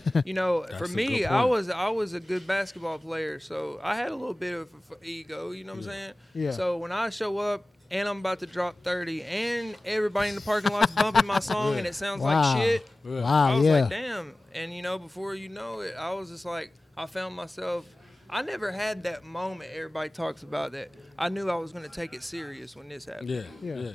you know, for me, I was I was a good basketball player, so I had a little bit of a f- ego. You know what I'm saying? Yeah. So when I show up. And I'm about to drop 30, and everybody in the parking lot's bumping my song, and it sounds Wow. like shit. I was yeah. like, damn. And you know, before you know it, I was just like, I found myself. I never had that moment everybody talks about that. I knew I was gonna take it serious when this happened. Yeah, Yeah. yeah.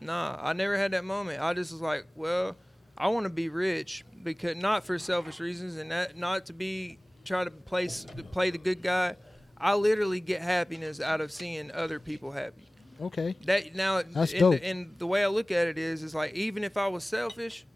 Nah, I never had that moment. I just was like, well, I want to be rich because not for selfish reasons and that not to be try to play s- to play the good guy. I literally get happiness out of seeing other people happy. Okay. That now, That's and, dope. and the way I look at it is, is like even if I was selfish, it,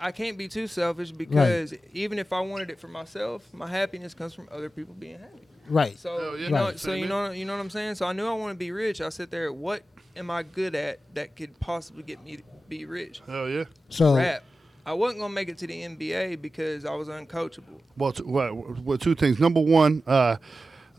I can't be too selfish because even if I wanted it for myself, my happiness comes from other people being happy. Right. So Hell yeah. you know, Right. so you know, you know what I'm saying. So I knew I want to be rich. I sit there. What am I good at that could possibly get me to be rich? Hell yeah. So Rap. I wasn't gonna make it to the NBA because I was uncoachable. Well, t- well, well, two things. Number one, uh,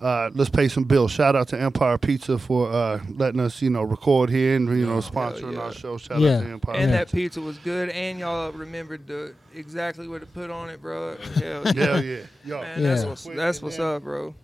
uh, let's pay some bills. Shout out to Empire Pizza for uh, letting us, you know, record here and you know sponsoring yeah. our show. Shout Yeah. out to Empire. Pizza. And Yeah. that pizza was good, and y'all remembered the exactly what to put on it, bro. Hell yeah. Hell yeah, yo. Man, that's Yeah. what's that's what's up, bro.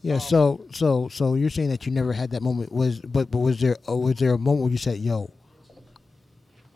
yeah. So so so you're saying that you never had that moment was but but was there uh, was there a moment where you said, "Yo,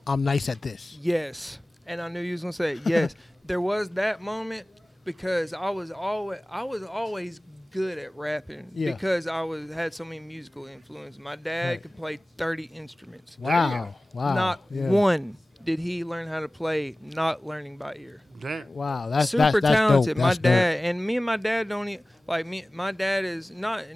I'm nice at this." Yes, and I knew you was gonna say it. yes. there was that moment because I was always I was always good at rapping Yeah. because I was had so many musical influence. My dad Right. could play thirty instruments. Wow. Wow. Not Yeah. one did he learn how to play not learning by ear. Damn. Wow. That's super that's, that's talented. Dope. My That's dope. dad and me and my dad don't even, like me. My dad is not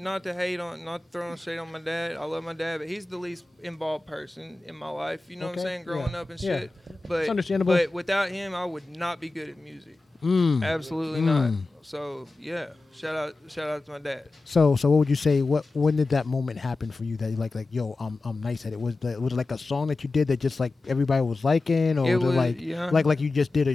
not to hate on, not throwing shade on my dad. I love my dad, but he's the least involved person in my life. You know what I'm saying? Growing yeah, up and shit. yeah. shit. But It's understandable. But without him, I would not be good at music. Mm. Absolutely Mm. not. So yeah, shout out shout out to my dad. So, so what would you say? What when did that moment happen for you? That you like, like, yo, I'm, I'm nice at it. Was that was it like a song that you did that just like everybody was liking, or It was, was- it like, yeah. like, like you just did a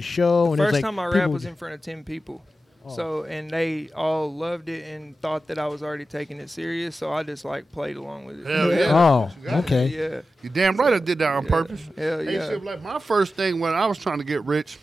show? The and it was first like time I people rapped would- was in front of ten people. Oh. So and they all loved it and thought that I was already taking it serious. So I just like played along with it. Hell yeah. Oh, You it. okay. Yeah. You damn right I did that on Yeah. purpose. Hell Hey, yeah. like my first thing when I was trying to get rich.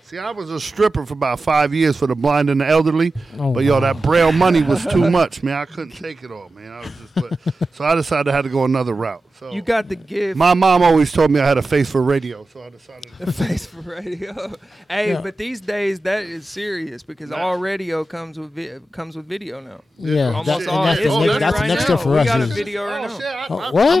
See, I was a stripper for about five years for the blind and the elderly. Oh, but yo, wow. that braille money was too much, man. I couldn't take it all, man. I was just, but, so I decided I had to go another route. So You got the gift. my mom always told me I had a face for radio, so I decided. a face for radio. hey, Yeah. but these days that is serious because all radio comes with vi- comes with video now. Yeah, Almost that, all. and that's It's the next, literally that's right next step for We us. got a video right Oh, now. shit, I, Oh, I, what? I'm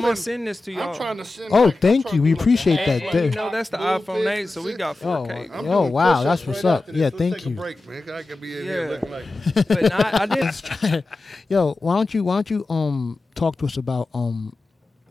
gonna send this to y'all. I'm trying to send. Oh, like, I'm thank you. We appreciate that. And, and you know that's the iPhone 8, so we got Oh, 4K. I'm Oh, doing wow, push-ups that's what's right up. after this. Yeah, Let's thank take a you. break, man. I could be in Yeah. here looking like. but not, I didn't. Yo, why don't you why don't you um talk to us about um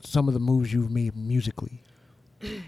some of the moves you've made musically,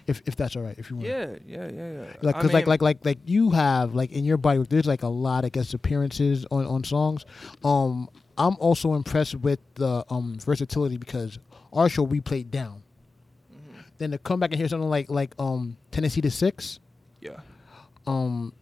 if if that's all right, if you want. Yeah, yeah, yeah, yeah. Like, I cause like, mean, like, like, like you have like in your body, there's like a lot of guest appearances on on songs. Um, I'm also impressed with the um versatility because our show we played down. Mm-hmm. Then to come back and hear something like like um Tennessee to Six, yeah, um,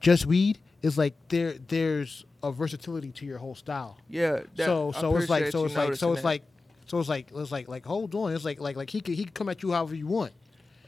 Just Weed is like there there's a versatility to your whole style. yeah. That, so so it's like so it's like so it's like so it's like it's like like hold on it's like like like he could he could come at you however you want.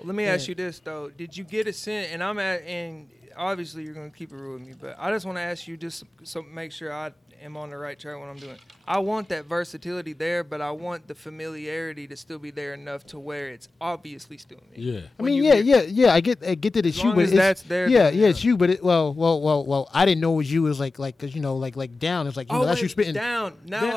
Let me ask you this though: Did you get a sense? And I'm at, and obviously you're gonna keep it real with me, but I just want to ask you just so make sure I am on the right track when I'm doing. I want that versatility there, but I want the familiarity to still be there enough to where it's obviously still me. Yeah. I mean, yeah, get- yeah, yeah. I get, I get that it's As you, long but as it's, that's there, Yeah, then, yeah, yeah. it's you, but it, well, well, well, well. I didn't know it was you. It was like, like, cause you know, like, like down. It's like, you Oh, know, that's you spitting. down. Now Down-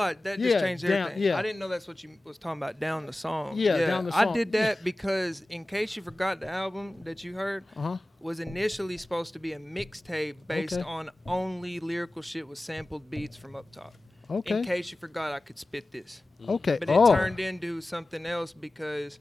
I, that yeah, just changed down, everything. yeah. I didn't know that's what you was talking about. Down the song. Yeah, Down the song. I did that because in case you forgot the album that you heard, Uh huh. Was initially supposed to be a mixtape based Okay. on only lyrical shit with sampled beats from up top. Okay. In case you forgot, I could spit this. Mm. Okay. But it oh. turned into something else because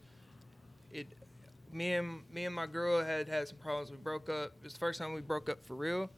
it. Me and me and my girl had had some problems. We broke up. It was the first time we broke up for real,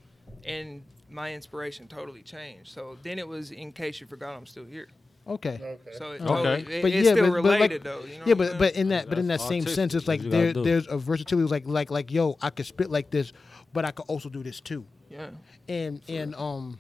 and my inspiration totally changed. So then it was in case you forgot, I'm still here. Okay. So it Okay. totally, it, But it's yeah, still but- but like- related though. You know yeah, but I'm but in that but in that same sense, it's like You there there's a versatility. Like like like yo, I could spit like this, but I could also do this too. yeah. And and um.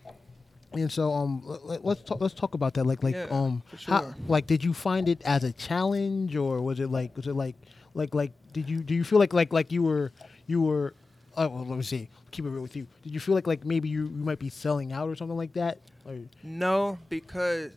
And so um let- let, let's talk let's talk about that like like Yeah, um for how like did you find it as a challenge or was it like was it like like like did you do you feel like like like you were you were oh well, let me see keep it real with you did you feel like like maybe you, you might be selling out or something like that or No, because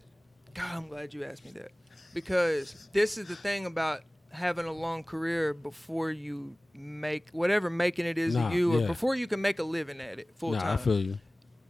God, I'm glad you asked me that. Because this is the thing about having a long career before you make whatever making it is Nah, to you, or before you can make a living at it full Nah, I time. feel you.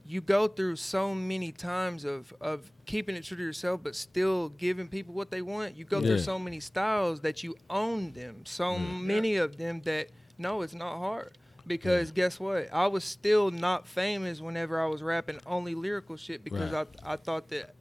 you go through so many times of of keeping it true to yourself, but still giving people what they want. You go through so many styles that you own them. So many of them that no, it's not hard. Because guess what? I was still not famous whenever I was rapping only lyrical shit because Right. I I thought that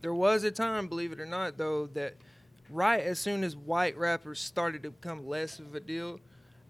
there was a time, believe it or not, though, that right as soon as white rappers started to become less of a deal,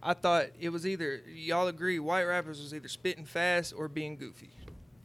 I thought it was either y'all agree white rappers was either spitting fast or being goofy.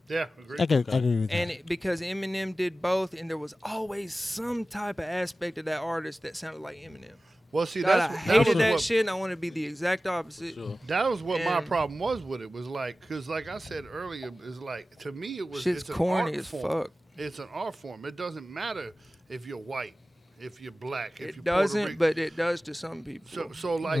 Yeah, agree. I, can, I agree with And that. it, because Eminem did both, and there was always some type of aspect of that artist that sounded like Eminem. Well, see, God, I that's, that hated was that what, shit, and I want to be the exact opposite. Sure. That was what my problem was with it. Was like, cause like I said earlier, is like to me it was Shit's it's corny as form. fuck. It's an art form. It doesn't matter if you're white, if you're black, if It you're doesn't, but it does to some people. So, so like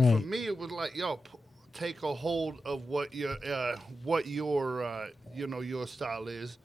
for me, it was like, yo, p- take a hold of what your, uh, what your, uh, you know, your style is,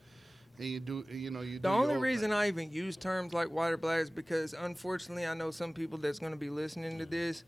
and you do, you know, you. the only reason thing. I even use terms like white or black is because, unfortunately, I know some people that's going to be listening to this.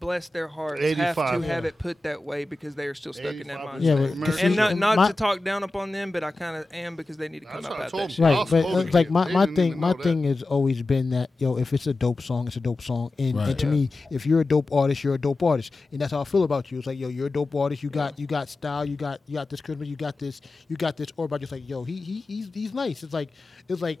Bless their hearts, have to 85, have yeah. it put that way because they are still stuck in that 85 mindset. Yeah, but- American. and not not My- to talk down upon them, but I kind of am because they need to come That's up what I out told that shit. I Right, but supposed uh, like my, my thing, my thing has always been that yo, if it's a dope song, it's a dope song, and, Right. and to Yeah. me, if you're a dope artist, you're a dope artist, and that's how I feel about you. It's like yo, you're a dope artist. You got you got style. You got you got this charisma. You got this you got this aura. About just like yo, he he he's he's nice. It's like it's like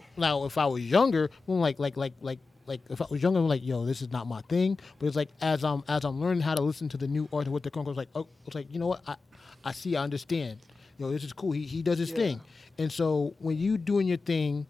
now if I was younger, I'm like like like like. Like if I was younger, I'm like, yo, this is not my thing. But it's like as I'm as I'm learning how to listen to the new artist with the it's like, oh, it's like you know what, I, I see, I understand. Yo, this is cool. He he does his Yeah. thing. And so when you doing your thing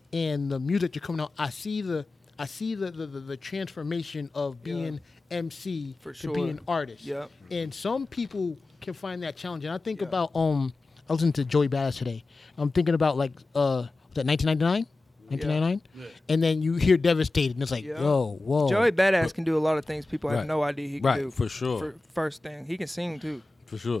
and the music you're coming out, I see the I see the the, the, the transformation of Yeah. being MC For to sure. being artist. Yep. And some people can find that challenging. I think about um I listened to Joey Badass today. I'm thinking about like uh was that 1999? 1999? And then you hear Devastated and it's like, Yeah. yo, whoa. Joey Badass can do a lot of things people have no idea he can Right, do. for sure. For first thing, he can sing too. For sure.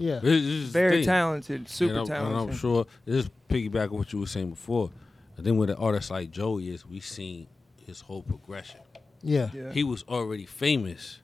Yeah. It's- it's Very talented, super and I'm, talented. And I'm sure this is piggyback on what you were saying before. I think with an artist like Joey is we've seen his whole progression. Yeah. Yeah. He was already famous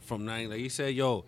from nine. Like he said, yo,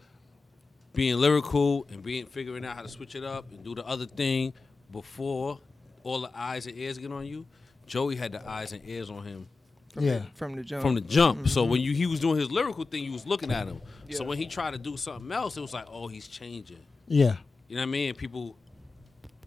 being lyrical and being figuring out how to switch it up and do the other thing before all the eyes and ears get on you. Joey had the eyes and ears on him from Yeah. the, from the jump. from the jump. So mm-hmm. when you he was doing his lyrical thing, you was looking at him. So when he tried to do something else, it was like, oh, he's changing. Yeah. You know what I mean? People,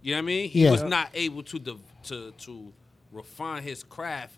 you know what I mean? He Yeah. was not able to to to refine his craft.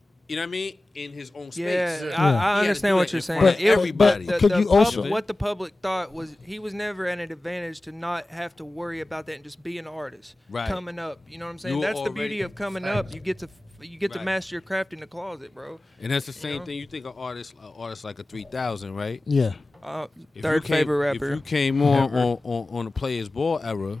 You know what I mean? In his own space. Yeah, Yeah. I, I understand what you're saying. But- but- everybody. but- The, Could the you also- pub- what the public thought was he was never at an advantage to not have to worry about that and just be an artist Right. coming up. You know what I'm saying? You That's the beauty of coming Facts. up. You get to you get to master your craft in the closet, bro. and that's the same know? thing. You think an artist, an artist like a three thousand, right? Yeah. Uh, third you came- favorite rapper. If you came on on, on on the players ball era,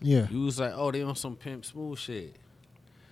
Yeah. you was like, oh, they on some pimp smooth shit.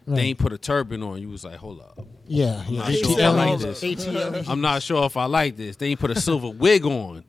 Right. They ain't put a turban on. You was like, hold up. Yeah. yeah. not sure if I like this. I'm not sure if I like this. They ain't put a silver wig on.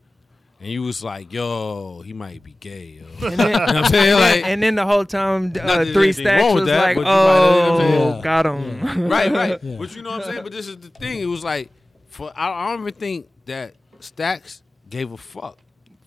And you was like, yo, he might be gay, yo. and, then, You know what I'm saying? Like, and then the whole time, uh, that three stacks was that, like, but you might- you know what I'm "Oh, saying? got him." right, right. Yeah. But you know what I'm saying? But this is the thing. It was like, for I, I don't even think that Stacks gave a fuck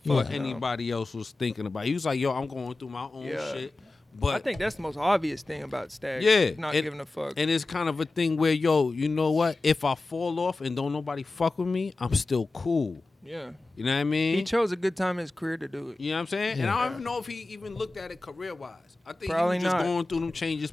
what Yeah. anybody else was thinking about. He was like, yo, I'm going through my own Yeah. shit. But I think that's the most obvious thing about Stacks. Yeah, not and- giving a fuck. And it's kind of a thing where, yo, you know what? If I fall off and don't nobody fuck with me, I'm still cool. Yeah. You know what I mean? He chose a good time in his career to do it. You know what I'm saying? And I don't even know if he even looked at it career wise. I think Probably he was just not. going through them changes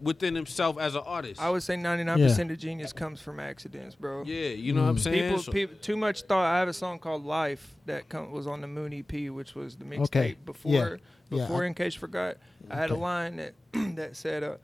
within himself as an artist. I would say 99% of genius comes from accidents, bro. yeah, you know what I'm saying? People, So- people, too much thought. I have a song called "Life" that come, was on the Moon EP, which was the mixtape Okay. before. Yeah. Yeah, Before, I- in case you forgot, I had a line that that said, uh,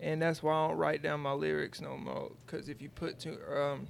and that's why I don't write down my lyrics no more. Because if you put too, um,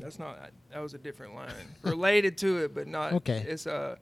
that's not. That was a different line related to it, but not. Okay. It's uh,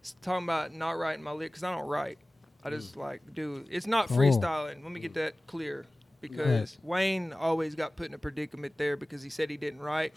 it's talking about not writing my lyrics. Cause I don't write. I just mm. like do. It's not Oh. freestyling. Let me get that clear. Because Wayne always got put in a predicament there because he said he didn't write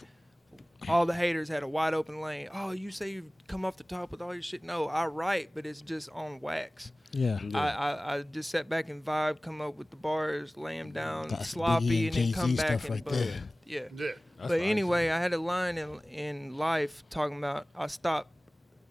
all the haters had a wide open lane. Oh, you say you come off the top with all your shit. No, I write, but it's just on wax. Yeah. Yeah. I, I, I just sat back and vibe, come up with the bars, lay them down That's sloppy, and then come Jay-Z back stuff and right bust. there. Yeah. Yeah. That's but what I anyway, I had a line in in life talking about I stopped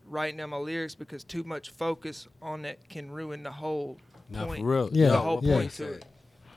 writing down my lyrics because too much focus on that can ruin the whole Not point. for real. Yeah, The whole yeah. point to it.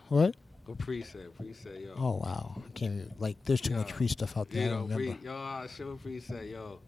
What? Go preset, preset, yo. Oh wow. I can't even, like. There's too much Yeah. free stuff out there. I Yo, don't pre, remember. yo, I show preset, yo.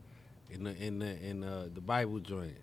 In the in the in uh, the Bible joint.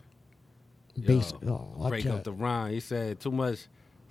Base. Yo, Oh, break up the rhyme. He said too much,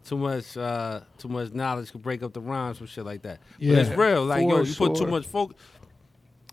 too much, uh, too much knowledge could break up the rhymes, some shit like that. Yeah. But it's real. Like yo, For you put too much focus.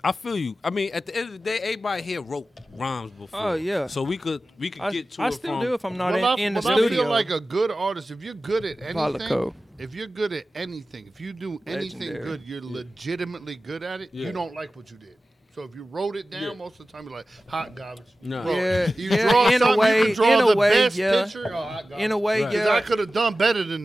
I feel you. I mean, at the end of the day, everybody here wrote rhymes before. Oh, yeah. So we could we could I, get to it. I it still from, do if I'm not well, in, I, in the well, studio. I feel like a good artist. If you're good at anything, Valico. if you're good at anything, if you do anything Legendary. good, you're legitimately good at it. Yeah. You don't like what you did. So if you wrote it down, Yeah. most of the time you're like hot garbage. No. Bro, Yeah, you yeah, draw in a way- you can draw in a the way, best yeah. picture. Oh, hot garbage. in a way, Right. 'Cause yeah. I could have done better than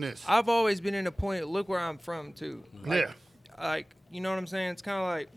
this. I've always been in a point. Look where I'm from too. yeah. Like you know what I'm saying? It's kind of like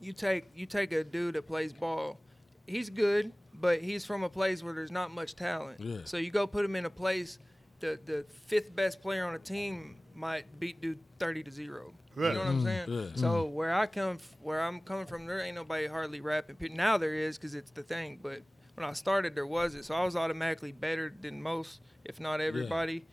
you take you take a dude that plays ball. He's good, but he's from a place where there's not much talent. Yeah. So you go put him in a place. The the fifth best player on a team might beat dude thirty to zero. Right. You know what I'm mm, saying? Yeah. So mm. where I come, f- where I'm coming from, there ain't nobody hardly rapping. Pe- Now there is because it's the thing. But when I started, there wasn't. So I was automatically better than most, if not everybody.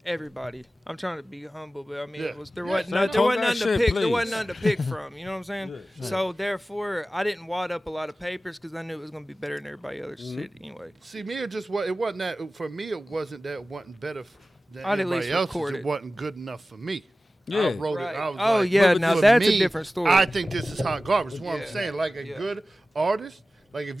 Everybody. I'm trying to be humble, but I mean, Yeah. it was there Yeah, wasn't say none, there wasn't that none to shit, pick. There wasn't none to pick from. You know what I'm saying? So therefore, I didn't wad up a lot of papers because I knew it was gonna be better than everybody else Mm-hmm. shit anyway. See, me, it just wa- it wasn't that for me. It wasn't that it wasn't better than I'd at anybody least else. It it. wasn't good enough for me. Yeah. I wrote Right. it. I was Oh, like, yeah, now for that's a different story. I think this is hot garbage. That's what I'm saying. Like a Yeah. good artist, like if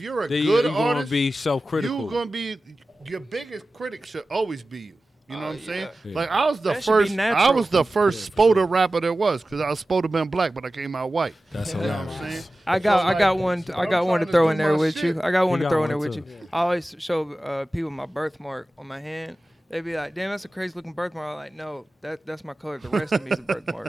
you're a Then good you're gonna artist, be self-critical. You're gonna be your biggest critic should always be you. You know Oh, what I'm saying? yeah. Like I was the That first. I was the first Spoda rapper there was because I was Spoda been black, but I came out white. That's You know what I'm saying? I got I got one I got one to throw in there my with you. I got one You to got throw in there with you. I always show uh, people my birthmark on my hand. They'd be like, "Damn, that's a crazy looking birthmark." I'm like, "No, that that's my color. The rest of me is a birthmark."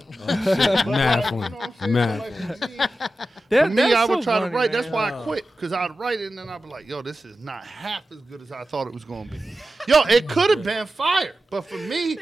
Oh, Math You know one. what I'm saying? Math. For me, That- me, I would so try to funny, write. That's why I quit because I'd write it and then I'd be like, "Yo, this is not half as good as I thought it was going to be." Yo, it could have been fire, but for me,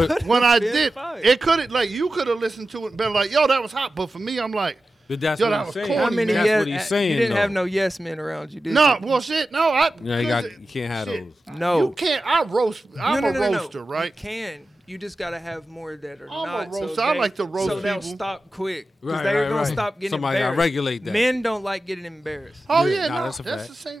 when I did, fire. it could have like you could have listened to it and been like, "Yo, that was hot," but for me, I'm like, But that's Yo, what that he's was saying. corny, How many That's yes? what he's uh, saying, You didn't have no yes men around you, did you? "No, you? well, shit, no, I." Yeah, you got- you can't have shit, those. No. you can't. I roast. I'm no, no, a no, no, roaster, no. right? You can. You just gotta have more that are I'm a not. so roaster. I they- like to roast So they'll people. stop quick because Right, they're right, gonna right. stop getting Somebody gotta embarrassed. regulate that. Men don't like getting embarrassed. Oh Yeah, yeah, nah, no, that's that's, the same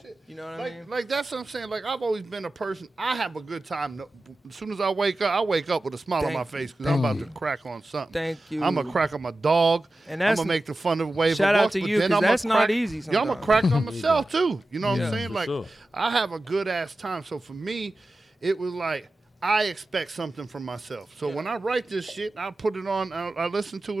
shit. You know what I like, mean? Like that's what I'm saying. Like I've always been a person. I have a good time. As soon as I wake up, I wake up with a smile on my face because I'm about to crack on something. Thank you. I'm gonna crack on my dog. And I'm that's- gonna make the fun of wave. Shout of out to you, then 'cause I'ma that's not crack- easy Yeah, I'm gonna crack on myself too. You know what I'm saying? for Like sure. I have a good ass time. So for me, it was like. I expect something from myself. So when I write this shit, I put it on, I, I listen to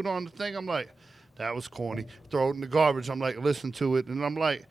it on the thing. I'm like, that was corny. Throw it in the garbage. I'm like, listen to it. And I'm like,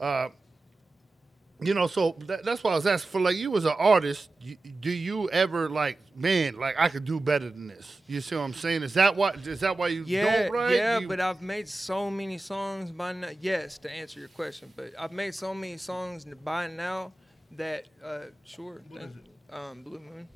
uh, you know, so that, that's why I was asking for like you as an artist. You, do you ever like, man, like I could do better than this? You see what I'm saying? Is that why? Is that why you Yeah, don't write? yeah, You- but I've made so many songs by now. Yes, to answer your question, but I've made so many songs by now that uh, sure, thank- um, Blue Moon.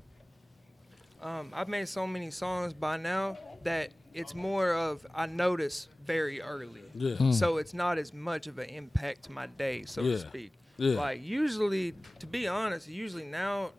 Um, I've made so many songs by now that it's more of I notice very early. Yeah. So it's not as much of an impact to my day, so Yeah. to speak. Yeah. Like usually, to be honest, usually now,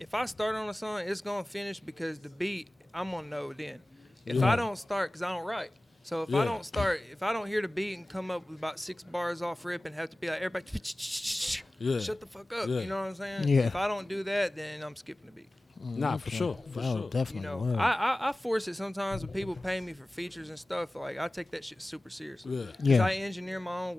if I start on a song, it's gonna finish because the beat I'm gonna know then. If I don't start, cause I don't write, So if Yeah. I don't start, if I don't hear the beat and come up with about six bars off rip and have to be like everybody, Yeah. shut the fuck up. Yeah. You know what I'm saying? Yeah. If I don't do that, then I'm skipping the beat. Nah, for sure, for oh, sure. definitely. You know. I, I I force it sometimes when people pay me for features and stuff. Like I take that shit super seriously. Yeah. 'Cause Yeah. I engineer my own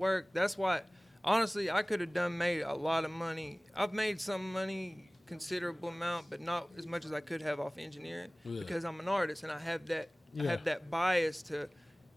work. That's why, honestly, I could have done made a lot of money. I've made some money, considerable amount, but not as much as I could have off engineering Yeah. because I'm an artist and I have that I have that bias to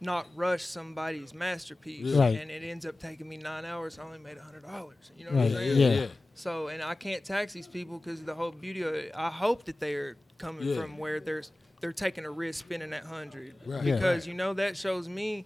not rush somebody's masterpiece. Yeah. Right. And it ends up taking me nine hours. I only made a hundred dollars. You know what Right, I'm saying? yeah. yeah. So, and I can't tax these people because the whole beauty of it. I hope that they are coming Yeah. from where there's they're taking a risk spending that hundred Right. Yeah. because you know that shows me.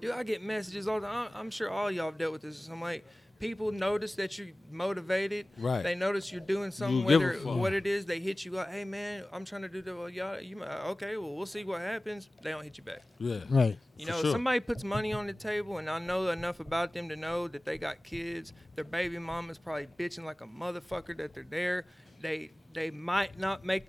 Dude, I get messages all the time. I'm sure all y'all have dealt with this. I'm like, people notice that you're motivated. Right. They notice you're doing something, You whether what it is. They hit you like, hey man, I'm trying to do that. Well, y'all, you might, uh, okay? Well, we'll see what happens. They don't hit you back. Yeah. right. You For know, sure. somebody puts money on the table, and I know enough about them to know that they got kids. Their baby mama's probably bitching like a motherfucker that they're there. They they might not make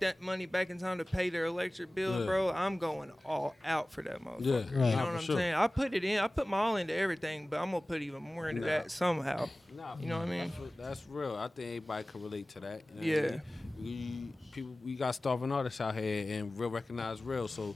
that money back in time to pay their electric bill, Yeah. bro. I'm going all out for that motherfucker. Yeah. Right. You know for what I'm sure. saying? I put it in. I put my all into everything, but I'm gonna put even more into Nah. that somehow. Nah, You know what I mean? That's, that's real. I think everybody can relate to that. you know what I Yeah. mean? We people we got starving artists out here and real recognize real. So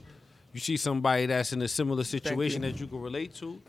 you see somebody that's in a similar situation you. that you can relate to,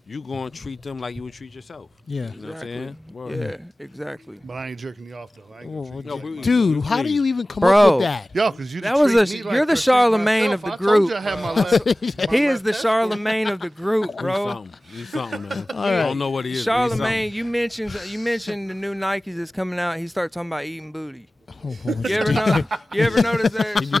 you gonna treat them like you would treat yourself. Yeah. You know what I'm saying? Word. Yeah, exactly. But I ain't jerking you off though. I ain't Well, gonna treat No, you we- like- Dude, how do you even come Bro. up with that? Yo, cause you That was a- me you're like the Charlamagne of the group. you I had my left- my He is the. Charlamagne of the group, He's bro. something. He's something, man. right. I don't know what he is. Charlamagne, you mentioned you mentioned the new Nikes that's coming out. He started talking about eating booty. You ever know? You ever notice something. He be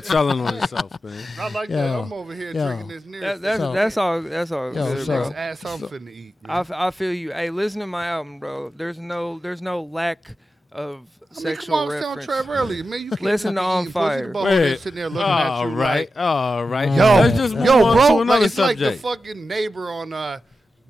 telling on himself, man. I like Yo, that. I'm over here yo. drinking this near. that that's So- that's all. That's all Yo, good, so- bro. ass I'm finna eat. I, f- I feel you. Hey, listen to my album, bro. There's no there's no lack of I mean, sexual come on, sound reference. Trev early, man. You Listen to be On eating Fire. Pussy, the ball there sitting there looking at all you right, like, all right. Yo, let's just yo, bro, like, another it's like the fucking neighbor on uh,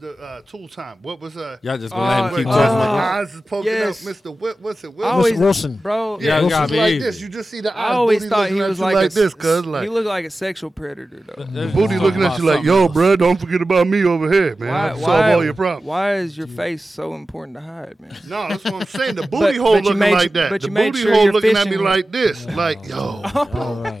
the uh, Tool Time. What was uh? Y'all just gonna let Oh, him keep uh, talking. uh, about Nas is poking yes. out Mr. Whip, what's it? I Wilson? always, Wilson. bro. Yeah, Yeah, gotta it's like easy. this. You just see the I always thought he was like, like a, this, cuz like He like. looked like a sexual predator, though. Let's Booty looking at you like, yo, else. bro, don't forget about me over here, man. Why, solve why, all your problems. why is your face so important to hide, man? No, that's what I'm saying. The booty But- hole but looking like that. but the you made booty sure hole you're looking at me like this. Like, yo, All right.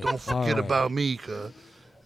don't forget about me, cuz.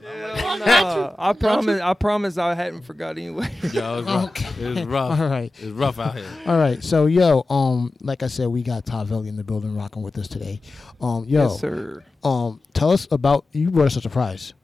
Hell no. I promise. I promise. I hadn't forgot anyway. Yo, it's rough. Okay. It's rough. All right. It's rough out here. All right. So, yo, um, like I said, we got Ty Velli in the building rocking with us today. Um, yo, yes, sir. um, tell us about you brought us a surprise.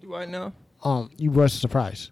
Do I know? Um, you brought us a surprise.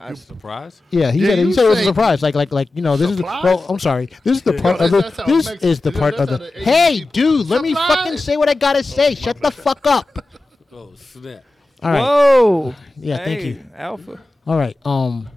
I, Surprise? Yeah, he Yeah, said you he said it was a surprise. Like like like you know this Surprise? is the, well I'm sorry. This is the part of the this Mex- is the part of the the Hey people- dude, let me fucking say what I gotta say. Shut the fuck up. Oh, snap. All right. Whoa. Yeah, thank you. Alpha. All right. Um.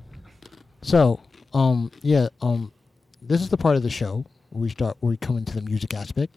So, um, yeah. Um, this is the part of the show where we start where we come into the music aspect.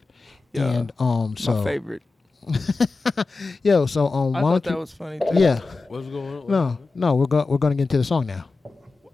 Yeah. And um, so My favorite. yo, so um, I why thought don't you? that was funny too. yeah. What's going on? No, no, we're going we're going to get into the song now.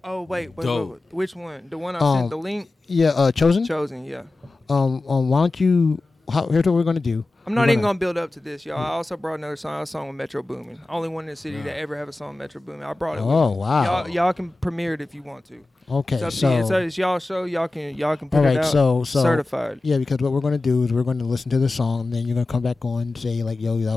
Oh wait, wait, wait, wait. Which one? The one I Um, sent the link. Yeah. Uh, chosen. Chosen. Yeah. Um, um, why don't you? How, here's what we're going to do. I'm not even gonna build up to this, y'all. I also brought another song, a song with Metro Boomin. Only one in the city to ever have a song with Metro Boomin. I brought it. with Oh me. wow. Y'all, y'all can premiere it if you want to. Okay. It's up So. to you. So it's y'all show. Y'all can y'all can put All it out. so- so- certified. Yeah, because what we're going to do is we're going to listen to the song, and then you're going to come back on and say like, "Yo, that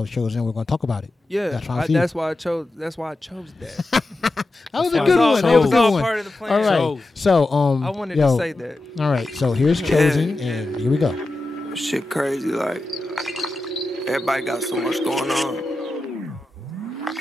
was chosen." And We're going to talk about it. Yeah, That's fine I, for you. that's why I chose. That's why I chose that. That was That a was good all- one. that That was was all part of the plan. All right. So- So, um, I wanted yo, to say that. All right. So here's chosen, and here we go. Shit crazy, like everybody got so much going on.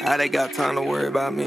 How they got time to worry about me?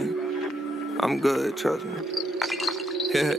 I'm good, trust me.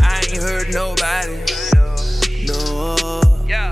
I ain't heard nobody. No.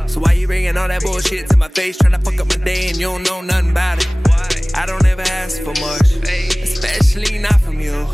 So why you bringing all that bullshit to my face, trying to fuck up my day and you don't know nothing about it? I don't ever ask for much, especially not from you.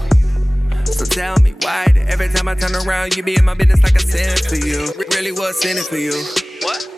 So tell me why that every time I turn around, you be in my business like a sin for you. Really was in it for you. What?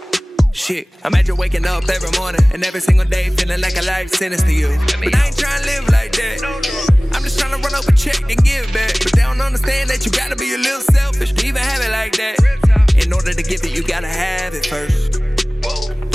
Shit, imagine waking up every morning and every single day feeling like a life sentence to you. But I ain't trying to live like that. I'm just trying to run up a check and give back. But they don't understand that you gotta be a little selfish to even have it like that. In order to get it, you gotta have it first.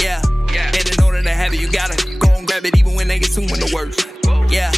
Yeah. And in order to have it, you gotta go and grab it even when they get soon the worst. Yeah,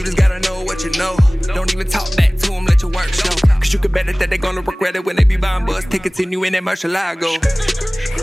you just gotta know what you know. Don't even talk back to them, let your work show. Cause you can bet it that they gonna regret it when they be buying bus tickets and you in that Murcielago.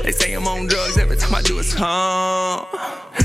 They say I'm on drugs every time I do a song.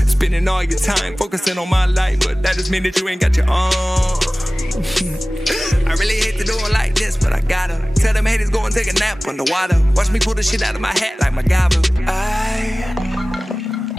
Spending all your time focusing on my life, but that just mean that you ain't got your own. I really hate to do it like this, but I gotta tell them haters go and take a nap underwater. Watch me pull the shit out of my hat like MacGyver. I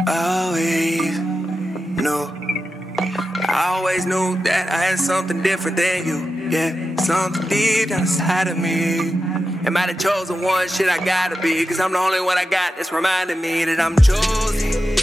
always knew. I always knew that I had something different than you. Yeah, something deep down inside of me. Am I the chosen one? Shit, I gotta be. Cause I'm the only one I got that's reminding me that I'm chosen.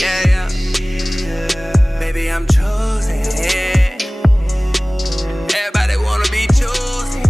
Yeah, yeah. Baby, I'm chosen. Yeah. Everybody wanna be chosen.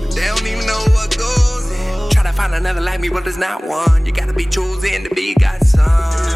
But they don't even know what goes in. Try to find another like me, but there's not one. You gotta be chosen to be God's son.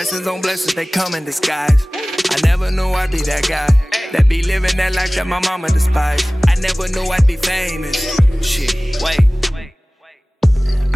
Blessings on blessings, they come in disguise. I never knew I'd be that guy. That be living that life that my mama despised. I never knew I'd be famous. Shit, wait.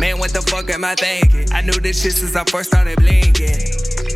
Man, what the fuck am I thinking? I knew this shit since I first started blinking.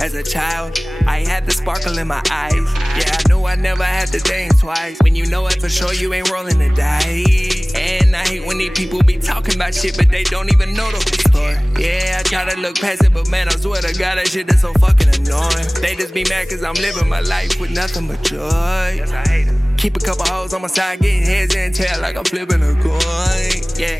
As a child, I had the sparkle in my eyes. Yeah, I knew I never had to think twice. When you know it for sure, you ain't rolling the dice. And I hate when these people be talking about shit, but they don't even know the whole story. Yeah, I try to look past it, but man, I swear to God, that shit is so fucking annoying. They just be mad cause I'm living my life with nothing but joy. Yes, I hate it. Keep a couple hoes on my side, getting heads and tail like I'm flipping a coin. Yeah,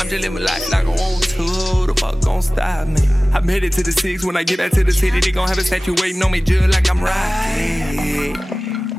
I'm just living life like I want to. The fuck gon' stop me? I'm headed to the six. When I get back to the city, they gon' have a statue waiting on me, just like I'm right.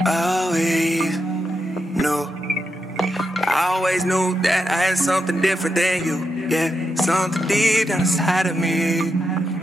Always knew. I always knew that I had something different than you. Yeah, something deep down inside of me.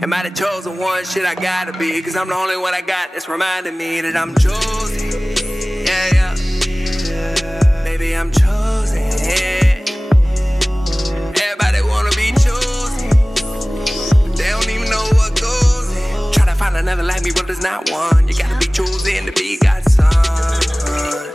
Am I the chosen one? Shit, I gotta be. Cause I'm the only one I got that's reminding me that I'm chosen. Yeah, yeah. I'm chosen. Everybody wanna be chosen. But they don't even know what goes in. Try to find another like me, but there's not one. You gotta be chosen to be God's son.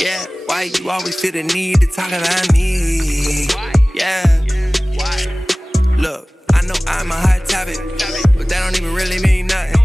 Yeah, why you always feel the need to talk about me? Yeah. Look, I know I'm a hot topic, but that don't even really mean nothing.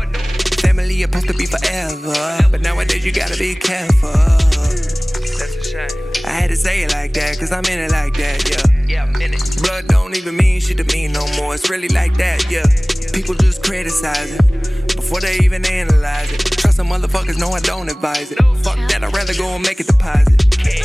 Family supposed to be forever, but nowadays you gotta be careful. That's a shame. I had to say it like that, cause I'm in it like that, yeah. Yeah, I'm in it. Blood don't even mean shit to me no more. It's really like that, yeah. People just criticize it before they even analyze it. Trust some motherfuckers, no, I don't advise it. Fuck that, I'd rather go and make a deposit.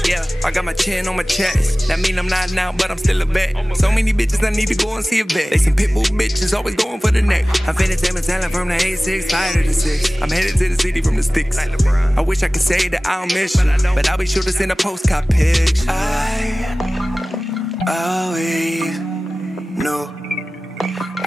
Yeah, I got my chin on my chest. That mean I'm not now, but I'm still a vet. So many bitches I need to go and see a vet. They some pitbull bitches, always going for the neck. Finna take my talent from the A6, fire to the 6. I'm headed to the city from the sticks. I wish I could say that I don't miss you, but I'll be sure to send a postcard picture. I always knew.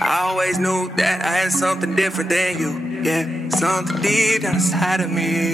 I always knew that I had something different than you. Yeah, something deep down inside of me.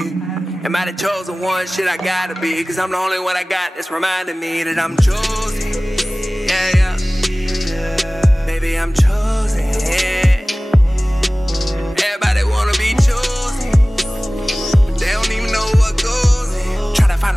Am I the chosen one? Shit, I gotta be. Cause I'm the only one I got that's reminding me that I'm chosen. Yeah, yeah. Baby, I'm chosen. Yeah.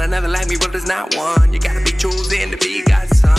Another like me, but there's not one. You gotta be chosen to be God's son.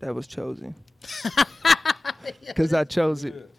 That was chosen. Cause I chose it.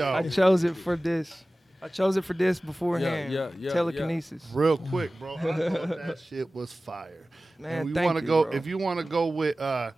I chose it for this. I chose it for this beforehand. yeah, yeah, Telekinesis. real quick, bro. I thought that shit was fire. Man, and we thank wanna you, go bro. if you want to go with uh,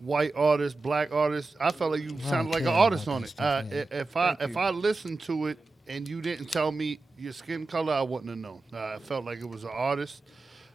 white artists, black artists. I felt like you sounded like an artist on it. Uh, if I Thank if you. I listened to it and you didn't tell me your skin color, I wouldn't have known. Uh, I felt like it was an artist.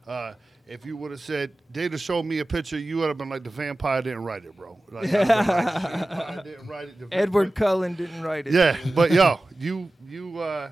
Uh, if you would have said Data showed me a picture, you would have been like the vampire didn't write it, bro. Like, I'd have been like, didn't write it. The Edward vampire- Cullen didn't write it. yeah, but yo, you you uh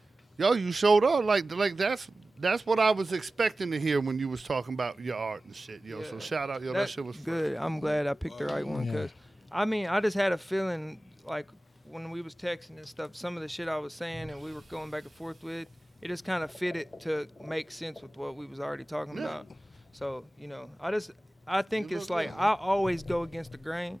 yo, you showed up like like that's that's what I was expecting to hear when you was talking about your art and shit, yo. So shout out, yo, that, That- shit was good. I'm glad I picked the right one Yeah. because, I mean, I just had a feeling like when we was texting and stuff, some of the shit I was saying and we were going back and forth with, it just kind of fitted to make sense with what we was already talking Yeah. about. So you know, I just I think You it's like good. I always go against the grain,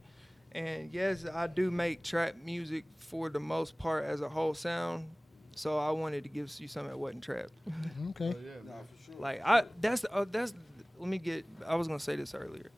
And yes, I do make trap music for the most part as a whole sound. So I wanted to give you something that wasn't trap. Okay. yeah, for sure. Like I that's uh, that's let me get I was gonna say this earlier.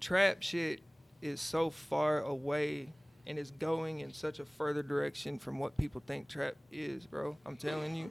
Trap shit is so far away and it's going in such a further direction from what people think trap is, bro. I'm telling you.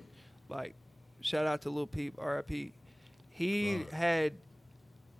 Like, shout out to Lil Peep, RIP. He had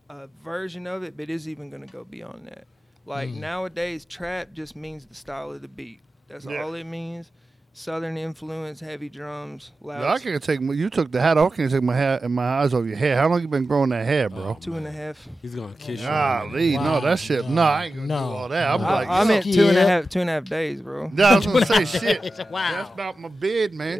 a version of it, but is even gonna go beyond that. Like hmm. nowadays, trap just means the style of the beat. That's Yeah. all it means. Southern influence, heavy drums, loud. Yo, I can't take. my- You took the hat off. I can't take my hat and my eyes off your hair. How long you been growing that hair, bro? two and a half. He's gonna kiss you. Golly, no, that shit. No, I ain't gonna do all that. I'm No. like, I, I yo. meant two and a Yeah. half, two and a half days, bro. Yeah, I was gonna say shit. wow, That's about my beard, man.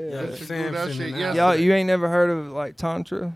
Yeah, That shit Samson that shit. Y'all, you ain't never heard of like tantra?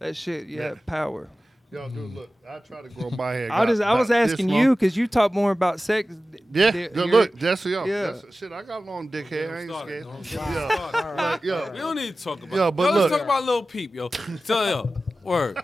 That shit, yeah, Yeah. power. Yo, dude, look. I try to grow my hair. I got just, I was asking you because you talk more about sex. Yeah, th- yo, you're- look, Jesse, yo, yeah. that's- shit, I got long dick hair. I ain't Don't scared. him. Yo, Don't get him like, yo, We don't need to talk about. Yo, but let's look. talk about little Peep, yo. Tell yo, word.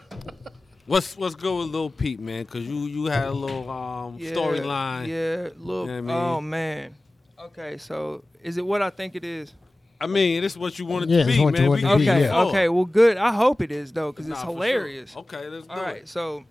What's what's good with Lil Peep, man? Cause you you had a little um Yeah, storyline. Yeah, look. You know what I Oh man. Okay, so is it what I think it is? I mean, this is what you wanted Yeah, to be, man. wanted We to can be, Okay, yeah. okay. Well, good. I hope it is though, because Nah, it's for sure. hilarious. Okay, let's do All right, it. so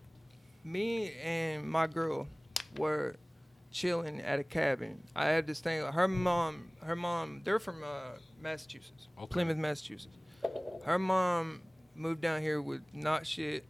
me and my girl were chilling at a cabin. I had this thing. Her mom, her mom, they're from uh, Massachusetts, Okay. Plymouth, Massachusetts. Her mom moved down here with not shit.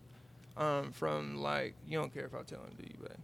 Um, from like you don't care if I tell him, do you? But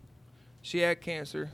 she had cancer,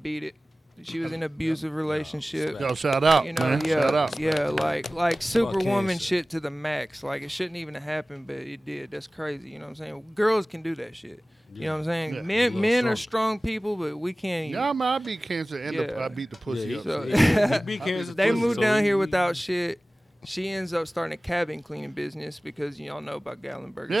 beat it. She was in an abusive relationship. yo, shout out, You know, man. yeah, Shout out. yeah, like like superwoman shit to the max. Like it shouldn't even have happened, but it did. That's crazy. You know what I'm saying? Girls can do that shit. You know what I'm saying? Yeah, a men little men are strong. strong people, but we can't. Yeah, man, I beat cancer and the, Yeah. I beat the pussy Yeah, up. So- so- Yeah, beat cancer they too, moved so down we- here without shit. She ends up starting a cabin cleaning business because y'all know about Gatlinburg Yeah.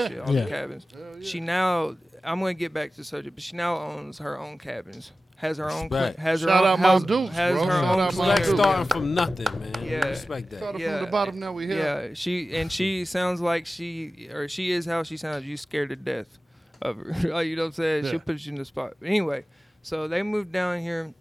and shit, all Yeah. the cabins. Yeah. She now, I'm gonna get back to the subject, but she now owns her own cabins, has her own, cle- Respect. has her Shout own, out has, Mount Dukes, has bro. her Shout own out Mount cleaner. Respect Dukes. starting from nothing, man. Yeah. Respect that. Started Yeah. from the bottom, now we here. Yeah, she and she sounds like she or she is how she sounds. You scared to death of her. Oh, you know what I'm saying? Yeah. She'll put you in the spot. But anyway, so they moved down here,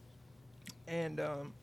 and um,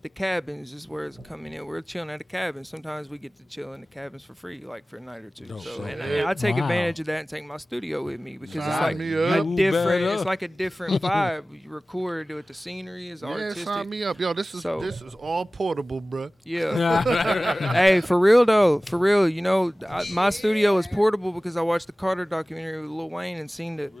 the cabins is where it's coming in. We're chilling at the cabins. Sometimes we get to chill in the cabins for free, like for a night or two. Dope. So So- and, and I take Wow. advantage of that and take my studio with me because Sign it's like a different. better. It's like a different vibe. You record with the scenery is artistic. Yeah, artistic. sign me up. Yo, this is So- this is all portable, bro. Yeah. hey, for real though, for real, you know, I, my studio is portable because I watched the Carter documentary with Lil Wayne and seen that,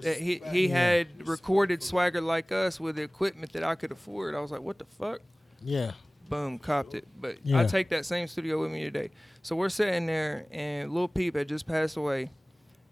that he he had recorded Swagger like us with the equipment that I could afford. I was like, what the fuck? Yeah. Boom, copped it. But I take that same studio with me today. So we're sitting there, and Lil Peep had just passed away,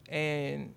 and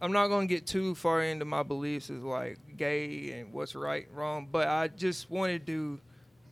I'm not gonna get too far into my beliefs as like gay and what's right, wrong, but I just wanted to.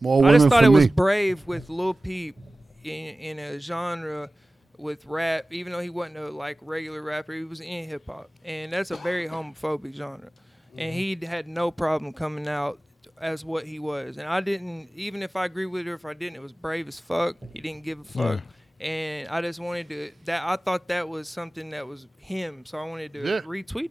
More I just thought for it was brave with Lil Peep in in a genre with rap, even though he wasn't a like regular rapper, he was in hip hop, and that's a very homophobic genre, and he had no problem coming out as what he was, and I didn't even if I agree with it or if I didn't, it was brave as fuck. He didn't give a fuck. And I just wanted to that I thought that was something that was him, so I wanted to Yeah. retweet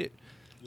it.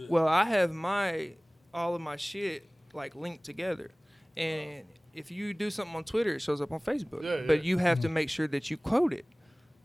Well, I have my all of my shit like linked together, and if you do something on Twitter, it shows up on Facebook. Yeah, But yeah. you have to make sure that you quote it.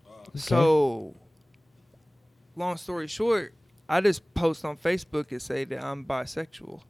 Uh, so, long story short, I just post on Facebook and say that I'm bisexual,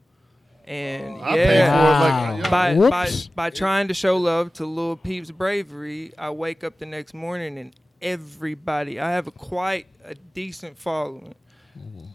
and I yeah, pay for like by, by by trying to show love to Lil Peep's bravery, I wake up the next morning and everybody, I have a quite a decent following.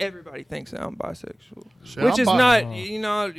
Everybody thinks that I'm bisexual, Shit, which I'm is bi- not, you know,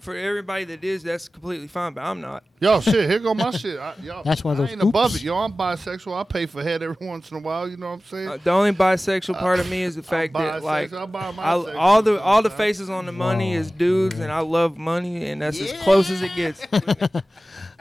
for everybody that is, that's completely fine. But I'm not. Yo, shit, here go my shit. I, yo, That's one of I those ain't above it. Yo, I'm bisexual. I pay for head every once in a while. You know what I'm saying? Uh, the only bisexual part of me is the fact that, like, bisexual. I buy my I, sex all the all the faces on the money Wow. is dudes, and I love money, and that's as close as it gets.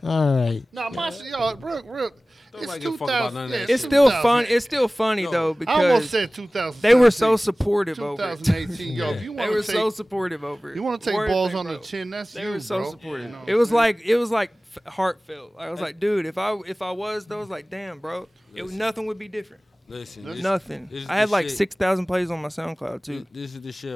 All right. Nah, my shit, yo, real, real. Don't It's like fuck about 2000. none of yeah, It's still fun. It's still funny Yo, though I almost because said 2000. they were so supportive over 2018. Yo, if you They want were to take, so supportive over you want to take balls thing, on the chin, that's They you, were so bro. supportive. You know it was saying? like it was like heartfelt. I was like, dude, if I if I was, though, I was like, damn, bro, it nothing would be different. Listen, this, Nothing. this I had like shit- six thousand plays on my SoundCloud too. this is the shit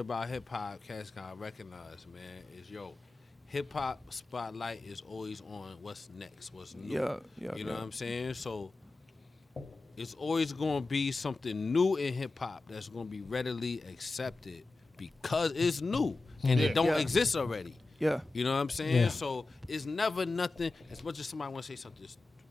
about hip hop. Cats gotta recognize, man. Is yo, hip hop spotlight is always on what's next, what's new. Yeah, yeah, You know yeah. what I'm saying? So it's always going to be something new in hip hop that's going to be readily accepted because it's new and Yeah. it don't Yeah. exist already. Yeah. You know what I'm saying? Yeah. So it's never nothing. As much as somebody want to say something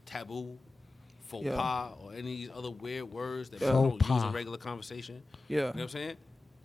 taboo, faux Yeah. pas, or any of these other weird words that Yeah. people don't use in regular conversation. Yeah. You know what I'm saying?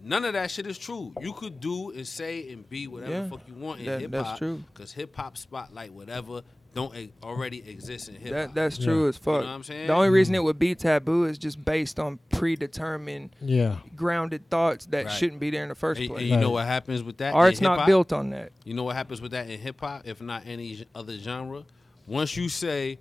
None of that shit is true. You could do and say and be whatever Yeah. the fuck you want in That- hip that's hop. true. Cause hip hop spotlight whatever don't e- already exist in hip That hop. that's Yeah. true as You fuck. know what I'm saying? The only reason it would be taboo is just based on predetermined, Yeah. grounded thoughts that Right. shouldn't be there in the first and, place. and you know what happens with that? in Art's not built on that. You know what happens with that in hip hop, if not any other genre? Once you say,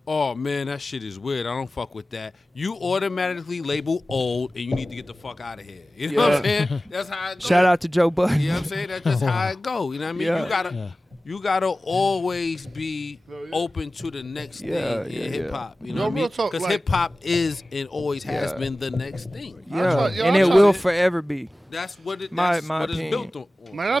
"Oh man, that shit is weird. I don't fuck with that," you automatically label old, and you need to get the fuck out of here. You know what I'm saying? That's how it goes. Shout out to Joe Budden. You know what I'm saying? That's just how it go. You know what I mean? Yeah. You gotta, Yeah. you gotta always be open to the next Yeah, thing in yeah. hip hop. You No, know what I real mean? Because like- hip hop is and always has Yeah. been the next thing. Yeah, try- yo, and I it will to- forever be. That's what it. My- That's my what it's built on. Man, I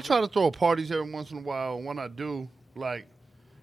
try to throw parties every once in a while. And when I do, like,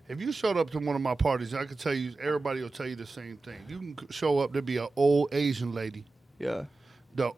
if you showed up to one of my parties, I could tell you, everybody will tell you the same thing. You can show up, there'll be an old Asian lady, Yeah, the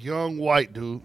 young white dude,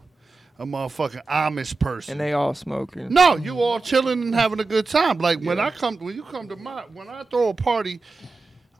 a motherfucking Amish person. and they all smoking. no, you all chilling and having a good time. Like when I come, when you come to my, when I throw a party,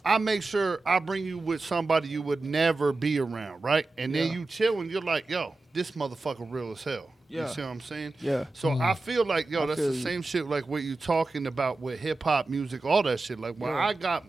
I make sure I bring you with somebody you would never be around, right? And then Yeah. you chill and you're like, yo, this motherfucker real as hell. Yeah. You see what I'm saying? Yeah. So I mm. feel like, yo, I that's feel the you. same shit like what you talking about with hip hop music, all that shit. Like when Yeah. I got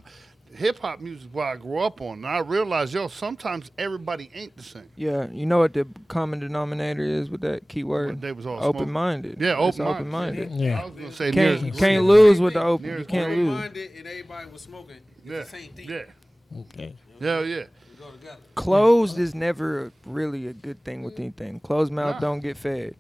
hip hop music, what I grew up on, and I realized, yo, sometimes everybody ain't the same. Yeah, you know what the common denominator is with that When keyword? they was all Open minded. Yeah, It's open open minded. Yeah. I was gonna say Can't near- can't lose with the open. Near You as can't close. lose. minded and everybody was smoking. It's Yeah, the same thing. yeah, Okay. yeah, yeah. We go together. Closed is never really a good thing with anything. Closed mouth Nah. don't get fed.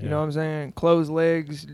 You know what I'm saying? Closed legs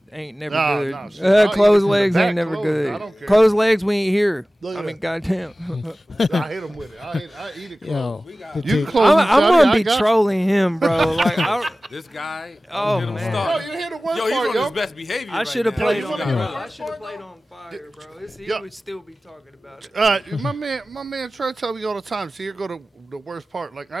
ain't never Nah, good. nah, uh, I'll eat it closed legs ain't never closed. good. I don't care. Closed legs we ain't here. Look I mean, that. goddamn. I hit him with it. I, hit, I eat it. Yo, close. got- You take- close I'm, I'm gonna be got you. trolling him, bro. Like I, This guy, Oh, get him man. Yo, you hear the worst Yo, he's part, on yo? his best behavior. I right should have played on fire. I should have played on fire, bro. It's, he Yeah. would still be talking about it. Uh, my man, my man, try to tell me all the time. See, here go to the worst part. Like, I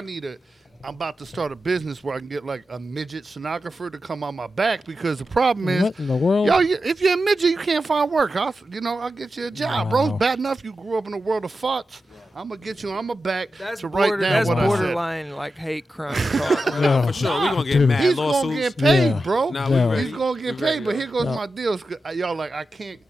need a. I'm about to start a business where I can get like a midget sonographer to come on my back because the problem is, What in the world? yo, you, if you're a midget, you can't find work. I'll, you know, I'll get you a job, bro. It's bad enough you grew up in a world of farts. I'm gonna get you on my back That's to write border, down that's what I said. borderline like hate crime talk. Yeah. For sure, we gonna get Dude. mad He's gonna get paid, Yeah. bro. Nah, Yeah. we ready. He's gonna get We ready, paid, but yo. here goes Yeah. my deal. Uh, y'all like I can't,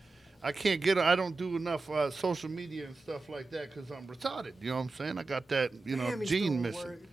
I can't get. I don't do enough uh, social media and stuff like that because I'm retarded. You know what I'm saying? I got that, you know, Damn, he's gene doing missing. work.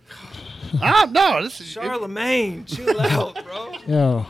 Ah, no, this is Charlamagne, chill out, bro. Yo.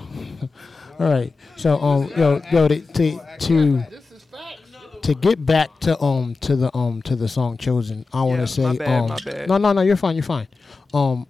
All right. So um yo yo to to to, This is facts. to get back to um to the um to the song chosen, I want Yeah, to say my bad, um my bad. no no no you're fine you're fine. Um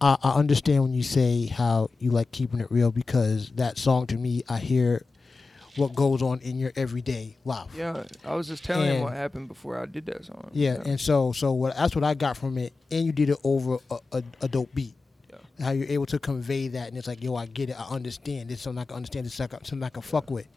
I, I understand when you say how you like keeping it real because that song to me I hear what goes on in your everyday life. Yeah, I was just telling him what happened before I did that song. Yeah, and so so what that's what I got from it, and you did it over a, a, a dope beat. Yeah. How you're able to convey that, and it's like, yo, I get it, I understand. This something I can understand. It's something I can fuck with,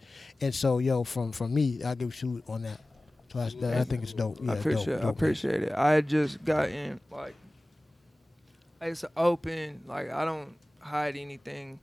and so yo, from from me, I give you on that. So that's, that, I think it's dope. Yeah, I appreciate, dope, I appreciate it. I just got in like, it's open. Like I don't hide anything.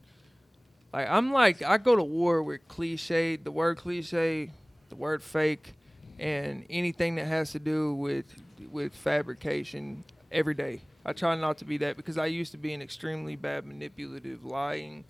Like I'm like I go to war with cliche, the word cliche, the word fake, and anything that has to do with with fabrication every day. I try not to be that because I used to be an extremely bad manipulative, lying,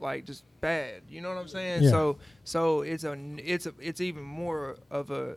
like just bad. You know what I'm saying? Yeah. So so it's a it's a it's even more of a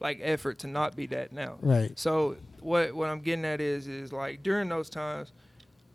like effort to not be that now. Right. So what what I'm getting at is is like during those times,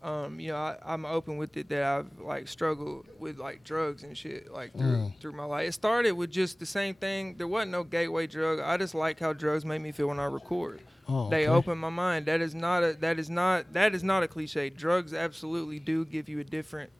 um, you know, I, I'm open with it that I've like struggled with like drugs and shit like through Mm. through my life. It started with just the same thing. There wasn't no gateway drug. I just like how drugs make me feel when I record. Oh, They okay. open my mind. That is not a that is not that is not a cliche. Drugs absolutely do give you a different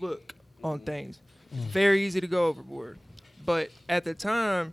look on things. Very easy to go overboard. But at the time,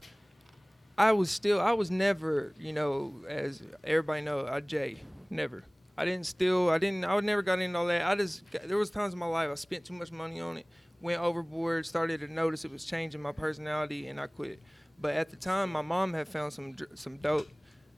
I was still I was never, you know, as everybody know, I J. Never. I didn't steal, I didn't I would never got into all that. I just there was times in my life I spent too much money on it. went overboard, started to notice it was changing my personality, and I quit. But at the time, my mom had found some some dope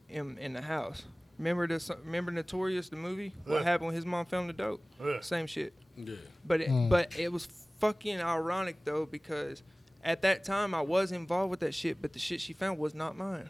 in in the house. Remember this? Remember Notorious, the movie? What Yeah. happened when his mom found the dope? Yeah. Same shit. Yeah. But it, mm. but it was fucking ironic though because at that time I was involved with that shit, but the shit she found was not mine.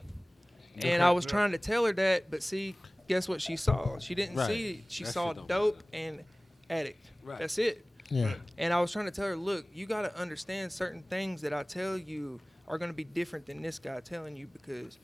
And I was Yeah. trying to tell her that, but see, guess what she saw? She didn't Right. see. She That saw dope and addict. Right. That's it. Yeah. And I was trying to tell her, look, you got to understand certain things that I tell you are going to be different than this guy telling you because,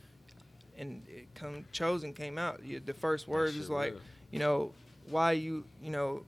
and it come chosen came out. You- The first words shit is like, real. you know, why you, you know,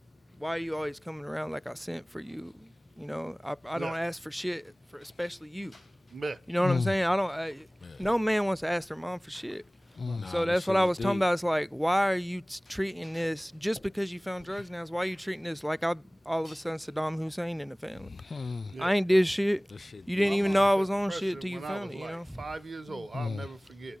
why are you always coming around like I sent for you? You know, I, I don't Yeah. ask for shit for especially you. Yeah. You know what I'm mm. saying? I don't. I, No man wants to ask their mom for shit. Nah, So that's what I is was talking about. It's like, why are you t- treating this just because you found drugs now? Is why are you treating this like I all of a sudden Saddam Hussein in the family? Hmm. I ain't did shit. Shit You didn't even know I was on shit till you found was it. You like know? Five years old. I'll hmm. never forget.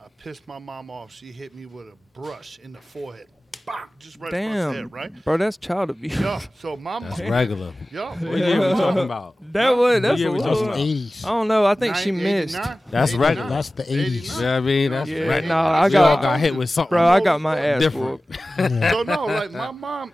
I pissed my mom off. She hit me with a brush in the forehead. Bang! Just right across the Damn, head, right? bro, that's child abuse. Yeah. So my That's mom. regular. Yeah. What year we talking about? That was that's Yeah, a we talking That's about- the 80s. I don't know. I think she 89, missed. That's 89, regular. That's the 80s. 89. You know what I mean? That's Yeah, Yeah, regular. no, I we all got, got hit with something. bro. I got my ass different. whooped. So no, like my mom,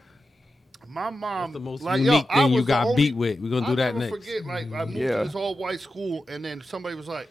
my mom, What's the most like, unique yo, I thing you the got only- beat with? We're gonna do I'll that never next. Forget, like I moved Yeah. to this all white school, and then somebody was like,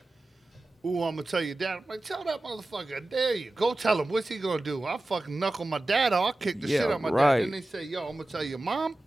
"Ooh, I'm gonna tell your dad." I'm like, "Tell that motherfucker, I dare you. Go tell him. What's he gonna do? I'll fucking knuckle my dad. out. I'll kick the Yeah, shit out of my right. dad." Then they say, "Yo, I'm gonna tell your mom."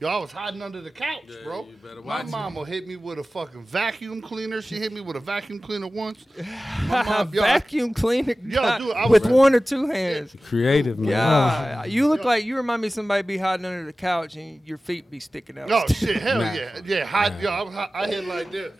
Yo, I was hiding under the couch, Yeah, bro. My watch it. mom will hit me with a fucking vacuum cleaner. She hit me with a vacuum cleaner once. My mom, yo, Vacuum cleaner. Yo, dude, I with was- one or two hands. Creative, man. Yeah, you look Yo. like you remind me of somebody be hiding under the couch and your feet be sticking out. Oh shit, hell Nah. yeah, yeah. Hot, yo, I, was I hit like this.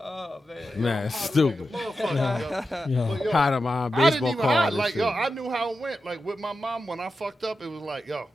Oh man. Man, it's stupid. Motherfucker, yo. Yeah. But, yo, Hide of my I didn't baseball even card. hide. and Like, yo, I knew how it went. Like with my mom, when I fucked up, it was like, yo,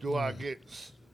do I mm. get?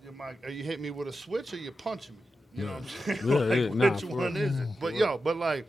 Am I, are you hit me with a switch or you punching me? You know what I'm saying? Yeah, like, yeah, nah, which for one real. is it? Mm, but yo, but like,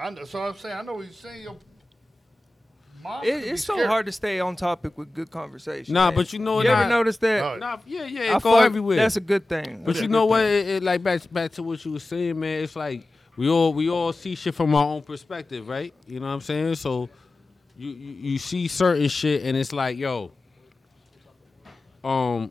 I know, so I'm saying, I know what you're saying. Yo, mom It, it's so scary. hard to stay on topic with good conversation. Nah, man. but you know you what? ever notice that? Oh, Nah, yeah, yeah, I it go fuck- everywhere. That's a good thing. But That's you know what? thing. It, it, like back back to what you were saying, man. It's like we all we all see shit from our own perspective, right? You know what I'm saying? So you you, you see certain shit, and it's like, yo, um,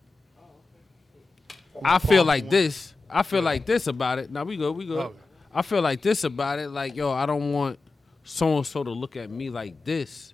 I feel like this. I feel like this about it. Now we go, we go. I feel like this about it. Like, yo, I don't want so and so to look at me like this,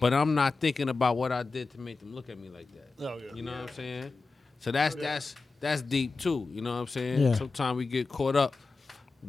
but I'm not thinking about what I did to make them look at me like that. Oh, yeah. You know what I'm saying? So that's that's that's deep too. You know what I'm saying? Yeah. Sometimes we get caught up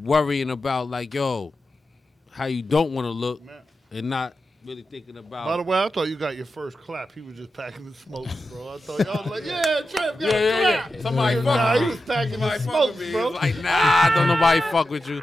worrying about like, yo, how you don't want to look, Man. and not really thinking about. By the way, I thought you got your first clap. He was just packing the smoke, bro. I thought y'all was like, yeah, Trip, got Yeah, a yeah, clap. yeah. Somebody nah, fuck with he was packing the Somebody fuck smokes, with me. bro. Like, nah, don't nobody fuck with you.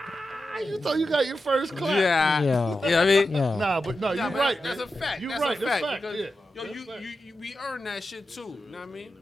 You thought you got your first clap. Yeah, Yeah. You know what I mean? Yeah. Nah, but no, you're right. That's a fact. You're that's right. A fact, That's fact. yeah. Yo, you, fact. you, you, we earn that shit too. You know what I mean?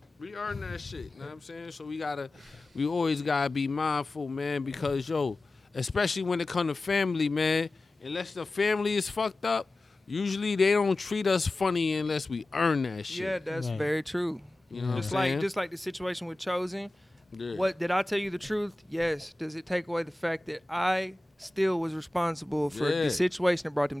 We earn that shit. You know what I'm saying? So we gotta, we always gotta be mindful, man, because yo, especially when it come to family, man, unless the family is fucked up, usually they don't treat us funny unless we earn that shit. Yeah, that's Right. very true. You know what Just I'm saying? like just like the situation with chosen. Yeah. What did I tell you the truth? Yes. Does it take away the fact that I still was responsible for Yeah. the situation that brought them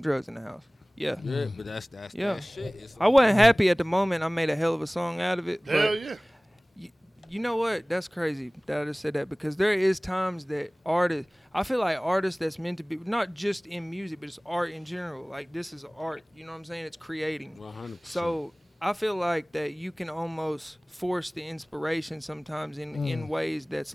drugs in the house? Yeah. Yeah, but that's that's Yeah. that shit. It's I wasn't happy at the moment. I made a hell of a song out of it. Hell but yeah. you know what? That's crazy that I just said that because there is times that artists, I feel like artists that's meant to be not just in music, but it's art in general. Like this is art. You know what I'm saying? It's creating. 100%. So I feel like that you can almost force the inspiration sometimes in in mm. ways that's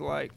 like,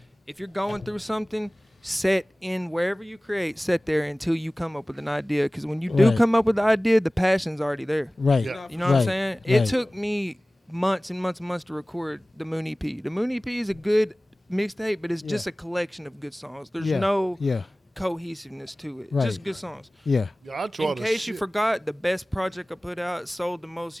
if you're going through something, set in wherever you create, set there until you come up with an idea. Because when you do Right. come up with the idea, the passion's already there. Right. Yeah. You know what I'm Right, saying? It took me months and months and months to record the Moon EP. The Moon EP is a good mixtape, but it's just a collection of good songs. There's Yeah. no Yeah. Cohesiveness to it. Right. Just good songs. Yeah. Yeah, I In case you forgot, the best project I put out sold the most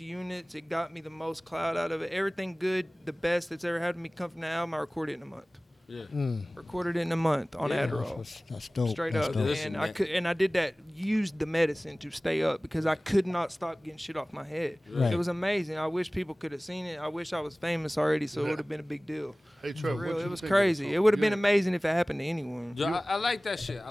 units. It got me the most cloud out of it. Everything good, the best that's ever happened to me come from the album. I recorded in a month. Yeah. Mm. Recorded it in a month on Yeah. Adderall. That's, that's dope. Straight That's up, dope. Listen, and I could, and I did that. Used the medicine to stay up because I could not stop getting shit off my head. Right. It was amazing. I wish people could have seen it. I wish I was famous already, so it would have been a big deal. Hey, For Trev, real, it was think of the crazy. It would have been amazing if it happened to anyone. Yo, I, I like that shit. I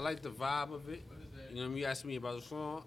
like the vibe of it. You know what I mean? You asked me about the song,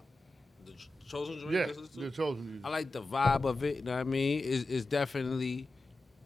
the chosen joint. Yeah, you listen to? the chosen music. I like the vibe of it. You know what I mean? It's, it's definitely,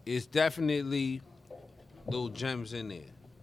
it's definitely little gems in there.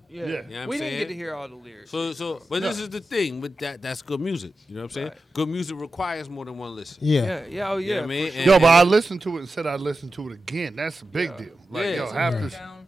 Yeah, Yeah. You know what I'm we didn't saying? get to hear all the lyrics. So, so, but this is the thing with that. That's good music. You know what I'm saying? Right. Good music requires more than one listen. Yeah. yeah, yeah, oh You know yeah. what I mean? sure. And- Yo, but I listened to it and said I'd listen to it again. That's a big Yeah. deal. Like, yeah, yo, has he half heard this. down?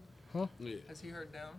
Yeah. Has he heard down?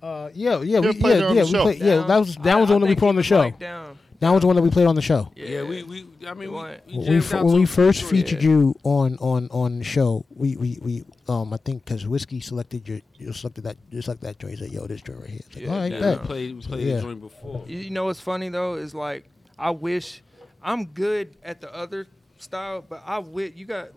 Uh, yeah, yeah, we, yeah, yeah. We show. played, yeah, that was that was the I one that we put on the show. down. That was the one that we played on the show. Yeah, we, we, I mean, we, we, When we, f- when we first few featured yeah. you on on on the show, we we, we um I think because whiskey selected your you selected that you selected that joint. He said, "Yo, this joint right here." It's like, Yeah, all right, yeah. bet. We played, we played Yeah. the joint before. You you know what's funny though is like I wish I'm good at the other style, but I wish you got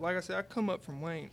like I said I come up from Wayne.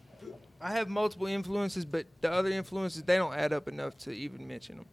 I have multiple influences, but the other influences they don't add up enough to even mention them.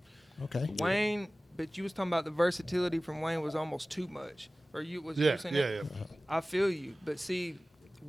Okay. Wayne, but you was talking about the versatility from Wayne was almost too much. Or you was Yeah, you saying yeah, that? yeah. I feel you, but see,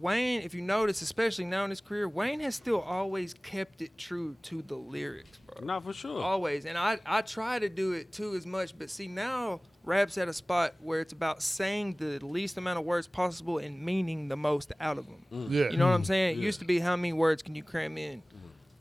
Wayne, if you notice, especially now in his career, Wayne has still always kept it true to the lyrics, bro. Not for sure. Always. And I, I try to do it too as much. But see, now rap's at a spot where it's about saying the least amount of words possible and meaning the most out of them. Mm. Yeah. You know what I'm mm. saying? It used to be how many words can you cram in?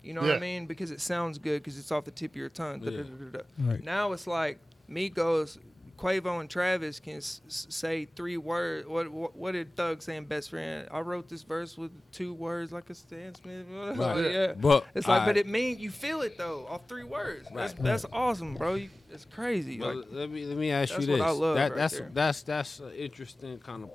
You know what I mean? Because it sounds good because it's off the tip of your tongue. Yeah. Right. Now it's like Migos, Quavo, and Travis can s- s- say three words. What, what what did Thug say in Best Friend? I wrote this verse with two words like a Stan Smith. Right. yeah. But It's like, but it mean you feel it though off three words. That's Right. that's awesome, bro. You, it's crazy. Like, let me let me ask that's you what this. I love that, right that's there. that's that's an interesting kind of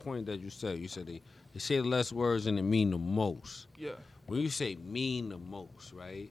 point that you said. You said they, they say less words and they mean the most. yeah, When you say mean the most, right?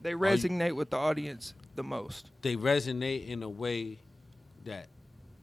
they you- resonate with the audience the most. They resonate in a way that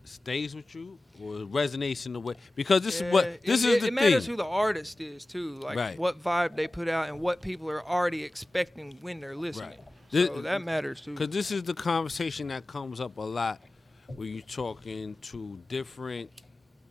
stays with you, or resonates in a way because this is what this it, is it, the it matters thing. who the artist is too, like Right. what vibe they put out and what people are already expecting when they're listening. Right. So that matters too. Because this is the conversation that comes up a lot when you're talking to different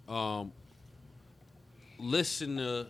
um, listener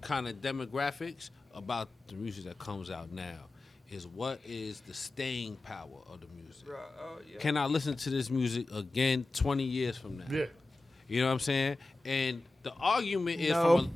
kind of demographics about the music that comes out now. Is what is the staying power of the music? Right, oh, yeah. Can I listen to this music again 20 years from now? Yeah. You know what I'm saying? And the argument is no, from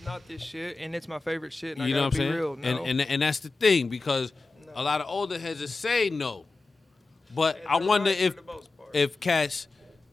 a, not this shit, and it's my favorite shit. And you I know what I'm saying? real. No. And, and and that's the thing because No. a lot of older heads will say no, but And I wonder right if for the most part. if cats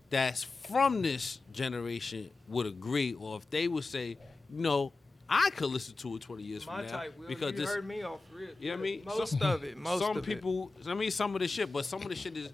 that's from this generation would agree, or if they would say, no, I could listen to it 20 years my from now type, Will, because you this. heard me off rip. You know what I mean? Most Some- of it. Most some of it. Some people, I mean, some of the shit, but some of the shit is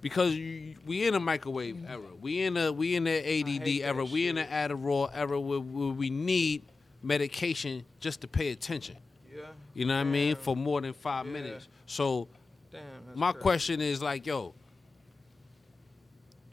because you, we in a microwave era. We in a we in the ADD era. We in the shit. Adderall era where, where we need medication just to pay attention. Yeah. You know what I mean? For more than five Yeah. minutes. So Damn. my crazy. question is like, yo,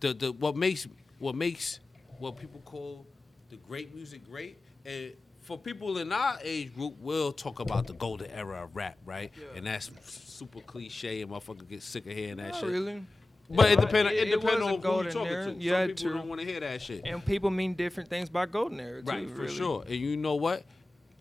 the the what makes what makes what people call the great music great, and for people in our age group, we'll talk about the golden era of rap, right? Yeah. And that's super cliche, and motherfucker get sick of hearing that Not shit. really. But it Yeah, depends. It, it- it depends on who you golden talking era. to. Yeah, Some people true. don't want to hear that shit. And people mean different things by golden era too. Right, for really. sure. And you know what?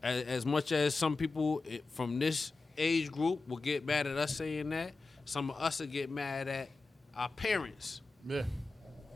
As, as much as some people i- from this age group will get mad at us saying that, some of us will get mad at our parents. Yeah.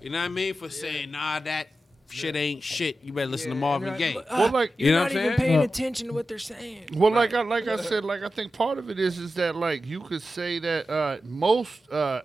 You know what I mean? For saying, nah, that shit ain't shit. You better listen to Marvin and Gaye. Well, like- You know what I'm saying? paying Uh, attention to what they're saying. Well, like I like I said, like I think part of it is is that like you could say that uh, most uh,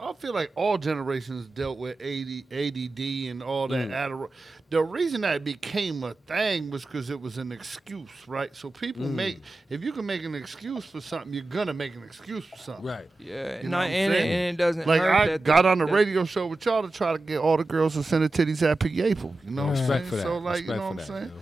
I feel like all generations dealt with AD, ADD and all that. Mm. Adderall. The reason that it became a thing was because it was an excuse, right? So people mm. make if you can make an excuse for something, you're gonna make an excuse for something. Right. Yeah, You know not, what I'm and, it, saying? and it doesn't Like hurt I that got on the radio show with y'all to try to get all the girls to send their titties at P. April. You know what I'm Respect saying? for that. So like, Respect you know what I'm that, saying? yo.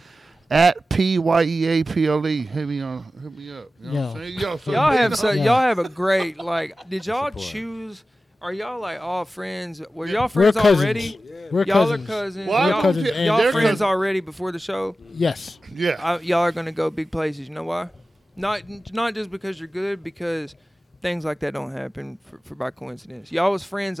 At P Y E A P L E. Hit me on. Hit me up. You know what I'm Yo. saying? Yo, so Y'all have so Yeah. y'all have a great like. Did y'all Support. choose? Are y'all like all friends? Were y'all We're friends cousins. already? We're y'all cousins. are cousins. Well, y'all cousins feel- and y'all friends cousins. already before the show. Yes. Yeah. I, y'all are gonna go big places. You know why? Not not just because you're good, because things like that don't happen for, for by coincidence. Y'all was friends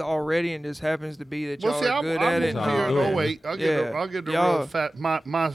already, and just happens to be that y'all Well, see, are I, good I at moved it. Nah, here oh good. in 08. I'll get, the, Yeah. I'll get the Y'all- real fat, my, my,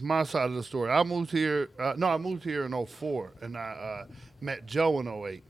my side of the story. I moved here, uh, no, I moved here in 04, and I uh, met Joe in 08.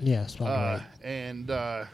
Yeah, spot Uh, right. and uh,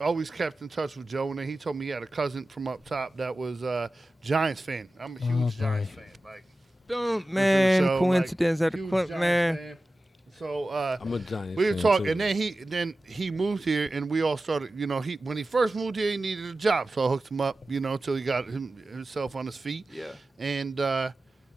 always kept in touch with Joe. And then he told me he had a cousin from up top that was a Giants fan. I'm a huge Oh. Giants fan. Like Don't man, so, like, coincidence at the huge clip, man. fan. So uh, I'm a Giants we were talking, too. and then he then he moved here, and we all started. You know, he when he first moved here, he needed a job, so I hooked him up. You know, until he got him, himself on his feet. Yeah. And uh,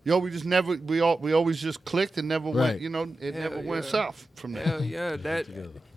yo, we just never we all we always just clicked and never Right. went. You know, it Hell never went south from there. Hell yeah, that.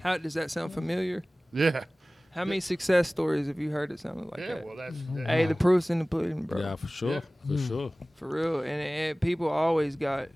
How does that sound familiar? Yeah. How many success stories have you heard that sounded like yeah. that? Yeah, well, that's mm-hmm. Hey, the proof's in the pudding, bro. Yeah, for sure, Yeah. for mm. sure. For real, and, and people always got.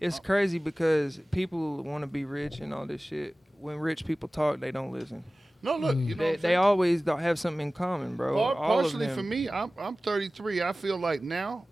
It's uh, crazy because people want to be rich and all this shit. When rich people talk, they don't listen. no look. Mm. You know, They, they always don't have something in common, bro. Par- all of partially them. for me, I'm I'm 33. I feel like now,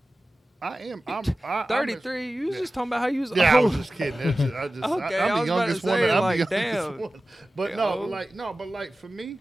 I am. I'm I, I'm a- 33. You was yeah. just talking about how you was. yeah, I old. was just kidding. It's just- I just, Okay, I, I am was the about to youngest one. say, I'm like, the youngest damn. one. But Yeah, no, old. like no, but like for me,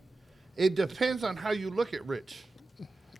it depends on how you look at rich.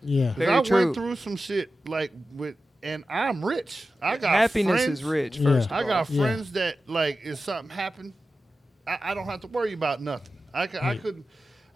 Yeah, Very I true. went through some shit like with, and I'm rich. I got Happiness friends, is rich. Yeah. First, I got all. Yeah. friends that like if something happened, I, I don't have to worry about nothing. I could, I could,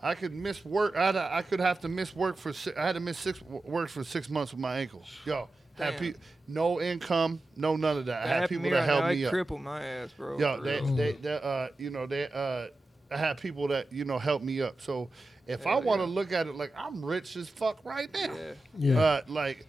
I could miss work. I, I could have to miss work for. I had to miss six work for six months with my ankle. Yo, had Damn. pe- no income, no none of that. I That had people that right helped me It up. crippled my ass, bro. Yo, for they, real. they, they, uh, you know, they, uh, I had people that you know helped me up. So if I want to yeah. look at it like I'm rich as fuck right now, Yeah. Yeah. uh, like.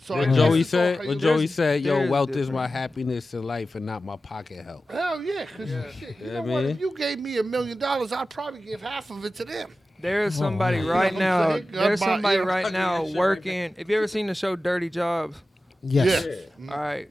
So What Joey said, how what Joey there's- said, yo, there's wealth is my happiness in life and not my pocket health. Hell yeah, because shit, you Yeah, know what? If you gave me a million dollars, I'd probably give half of it to them. Oh, there's somebody wow. right You know what I'm now. saying? There's somebody yeah, right now working. Have you ever seen the show Dirty Jobs? Yes. Yeah. All right,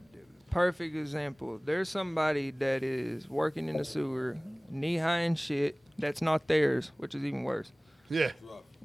perfect example. There's somebody that is working in the sewer, knee high in shit. That's not theirs, which is even worse. Yeah.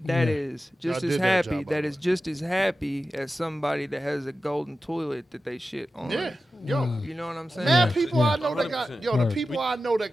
That Yeah. is just I as did that happy. job, by that the just as happy as somebody that has a golden toilet that they shit on. Yeah. Yo. You know what I'm mm. saying? Man, Yeah. people Yeah. I know that got 100%. yo, the people I know that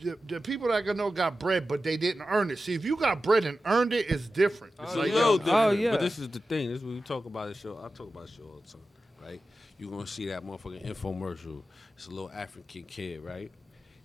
the, the people that I know got bread, but they didn't earn it. See, if you got bread and earned it, it's different. It's Oh, like, a yeah. little Oh, yeah. But this is the thing. This is what we talk about the show. I talk about the show all the time, right? You're gonna see that motherfucking infomercial. It's a little African kid, right?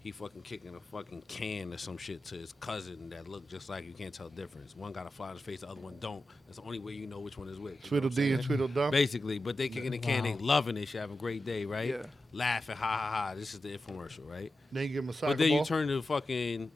He fucking kicking a fucking can or some shit to his cousin that look just like you can't tell the difference. One got a fly in his face, the other one don't. That's the only way you know which one is which. you know Tweedledee and saying? Tweedledum. Basically, but they kicking the can, they loving it, shit, having a great day, right? Yeah. Laughing, ha ha ha. This is the infomercial, right? Then you give them a soccer But then ball. you turn to fucking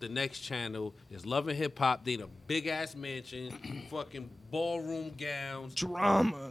the next channel is loving Hip Hop. They in a big ass mansion, fucking ballroom gowns, Drama.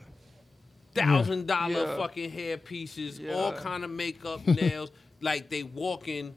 thousand dollar Yeah. fucking hair pieces, Yeah. all kind of makeup, nails. Like they walking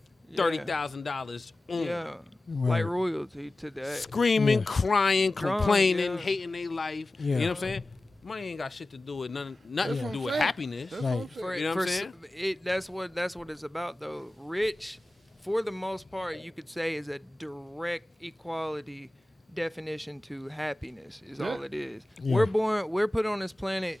thirty thousand dollars. Yeah. Like royalty to that. Screaming, Yeah. crying, Drunk, complaining, yeah. hating their life. Yeah. You know what I'm saying? Money ain't got shit to do with nothing. Nothing Yeah. to do with That's what I'm happiness. That's Right. what I'm saying. For, You know what I'm s- saying? It, that's what that's what it's about though. Rich, for the most part, you could say is a direct equality definition to happiness. Is all it is. Yeah. We're born. We're put on this planet.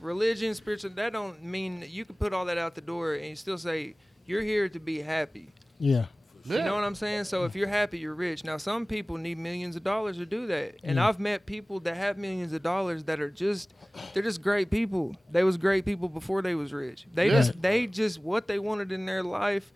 Religion, spiritual. That don't mean you can put all that out the door and you still say you're here to be happy. Yeah. You know what I'm saying? So if you're happy, you're rich. Now some people need millions of dollars to do that. And Yeah. I've met people that have millions of dollars that are just they're just great people. They was great people before they was rich. They Yeah. just they just what they wanted in their life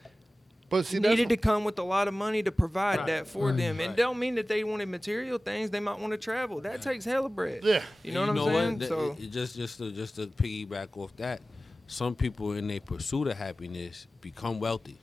But see, needed to come with a lot of money to provide Right. that for Right. them. And Right. don't mean that they wanted material things. They might want to travel. That takes hella bread. yeah. You know what I'm saying? That- so it- it just just to, just to piggyback off that, some people in their pursuit of happiness become wealthy.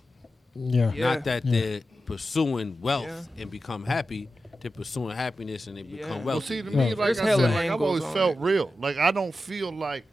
Yeah. Yeah. Not that Yeah. they're pursuing wealth Yeah. and become happy. They're pursuing happiness and they become Yeah. Well, see, to Right. me, like There's I said, like I've always felt it. real. Like I don't feel like,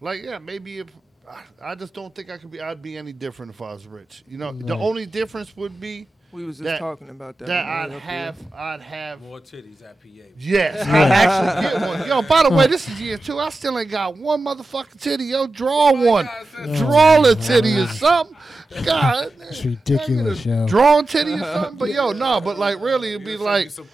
like yeah, maybe if I, I just don't think I could be. I'd be any different if I was rich. You know, the only difference would be we was just that- talking about that. that when I'd was up have, here. I'd have. More titties at PA. Yes, I'd actually get one. Yo, by the way, this is year two. I still ain't got one motherfucking titty. Yo, draw one. Draw a titty or something. God, It's ridiculous, yo. Drawn titty or something. But yo, no, but like really, it'd be like some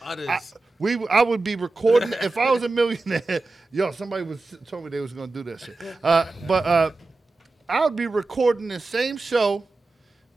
others. I, we. I would be recording if I was a millionaire. Yo, somebody was told me they was gonna do that shit. Uh, but uh, I would be recording the same show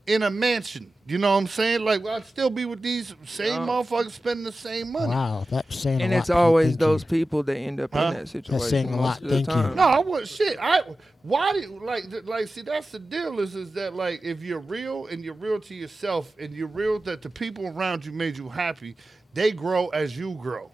in a mansion. You know what I'm saying? Like I'd still be with these same Yeah. motherfuckers spending the same money. Wow, that's saying And a lot. it's always Thank you. those people that end up Huh? in that situation That's saying a lot. Thank you. No, I wouldn't. Shit, I. Why do you like th- like? See, that's the deal. Is is that like if you're real and you're real to yourself and you're real that the people around you made you happy, they grow as you grow.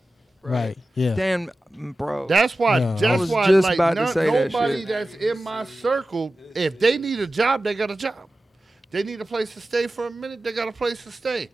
Right. Yeah. Damn, mm, bro. That's why. Yeah. I That's was why. just like about to none- say that nobody shit. that's in my circle, if they need a job, they got a job. They need a place to stay for a minute. They got a place to stay.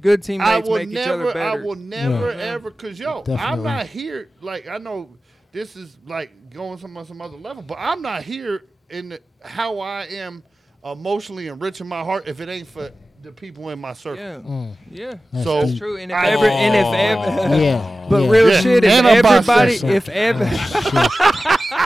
Good I teammates will make each never, other better. I will never Yeah. ever, cause yo, I'm Definitely. not here. Like I know this is like going some on some other level, but I'm not here in the, how I am emotionally enriching my heart if it ain't for the people in my circle. Yeah, Mm. yeah. That's So That's true. And if I- ever, and if ever, Yeah. but yeah. real Yeah. shit, if And everybody, if ever,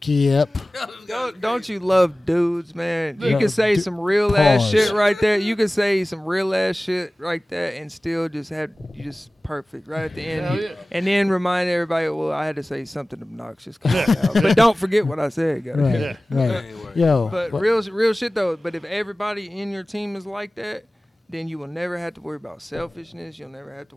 Skip. don't, don't you love dudes, man? You can say Du- some real ass Pause. shit right there. You can say some real ass shit right there, and still just have you just perfect right at the end. Yeah. And then remind everybody, well, I had to say something obnoxious, calm down. but don't forget what I said, guys. Right. Yeah. Right. Ain't worried. Yo. But what- real, real shit though. But if everybody in your team is like that, then you will never have to worry about selfishness. You'll never have to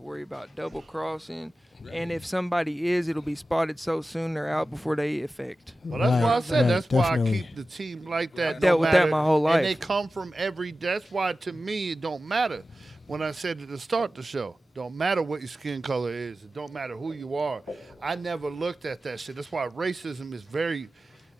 worry about double crossing. And if somebody is, it'll be spotted so soon they're out before they affect. Well, that's why I said right, that's why I keep the team like that. I've no dealt with that matter- my whole And they come from every. That's why to me it don't matter. When I said at the start of the show, don't matter what your skin color is. It don't matter who you are. I never looked at that shit. That's why racism is very.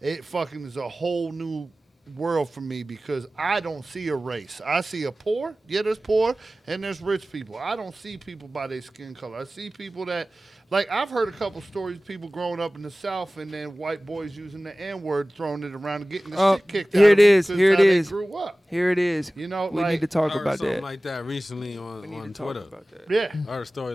It fucking is a whole new world for me because I don't see a race. I see a poor. Yeah, there's poor and there's rich people. I don't see people by their skin color. I see people that. Like I've heard a couple stories, people growing up in the South, and then white boys using the N word, throwing it around, and getting the Oh, shit kicked here out. it of them here it is. how they. Grew up. Here it is. You know, we like- need to talk I heard about something that. like that recently on, we need on to talk Twitter. about that. Yeah. I heard a story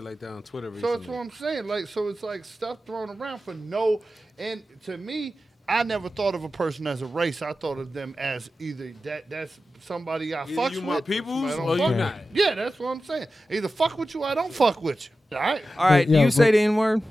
like that on Twitter Recently. So that's what I'm saying. Like, so it's like stuff thrown around for no. And to me, I never thought of a person as a race. I thought of them as either that that's somebody I Either fuck you with, my or peoples somebody I don't or you not. Yeah, that's what I'm saying. Either fuck with you, or I don't fuck with you. All right, All right, But, yeah, you say but- the N word.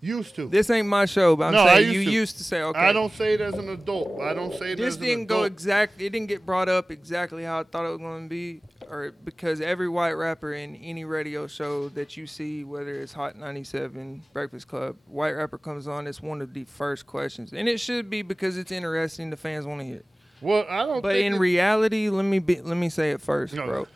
Used to. This ain't my show, but I'm No, saying used you to. used to say okay. I don't say it as an adult. I don't say it This didn't go adult. exact. It didn't get brought up exactly how I thought it was going to be, or because every white rapper in any radio show that you see, whether it's Hot 97, Breakfast Club, white rapper comes on, it's one of the first questions, and it should be because it's interesting. The fans want to hear. well, I don't. But in reality, let me be, let me say it first, No. bro.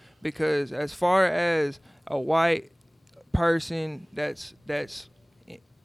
Because as far as a white person that's that's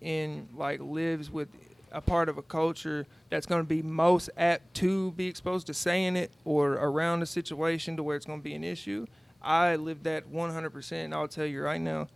in like lives with a part of a culture that's going to be most apt to be exposed to saying it or around a situation to where it's going to be an issue, I live that 100%. And I'll tell you right now,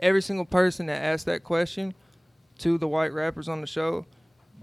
every single person that asked that question to the white rappers on the show,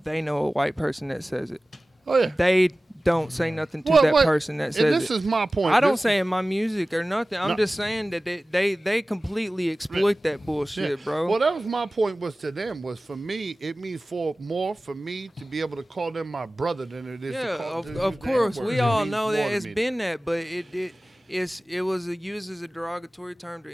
they know a white person that says it oh yeah. they don't say nothing to Well, that what- person that and says this it. is my point. I don't This- say in my music or nothing. I'm No. just saying that they, they they completely exploit that bullshit, Yeah. bro. Well, that was my point. Was to them was for me. It means for more for me to be able to call them my brother than it is. yeah, to call, of, to of course, we It all know that it's been that, but it it it's it was a, used as a derogatory term to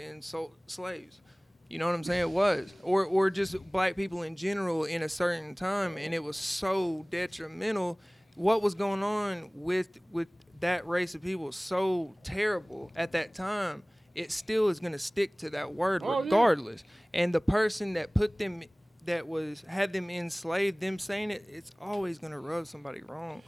insult slaves. You know what I'm saying? It was, or or just black people in general in a certain time, and it was so detrimental. What was going on with with that race of people so terrible at that time. It still is going to stick to that word Oh, yeah. regardless. And the person that put them that was had them enslaved, them saying it, it's always going to rub somebody wrong.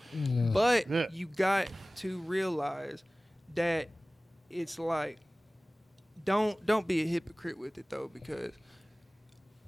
But Yeah. you got to realize that it's like don't don't be a hypocrite with it though because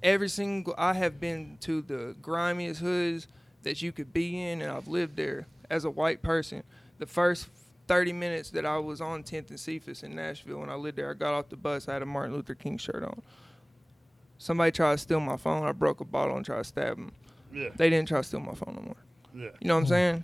every single I have been to the grimiest hoods that you could be in and I've lived there as a white person. The first 30 minutes that I was on 10th and Cephas in Nashville when I lived there, I got off the bus, I had a Martin Luther King shirt on. Somebody tried to steal my phone, I broke a bottle and tried to stab him. Yeah. They didn't try to steal my phone no more. Yeah. You know what I'm hmm. saying?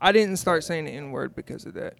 I didn't start saying the N word because of that.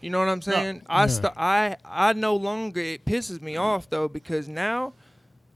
You know what I'm saying? No. I st- I I no longer it pisses me off though because now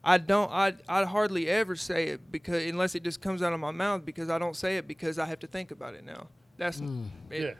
I don't I I hardly ever say it because unless it just comes out of my mouth because I don't say it because I have to think about it now. That's hmm. it- Yeah.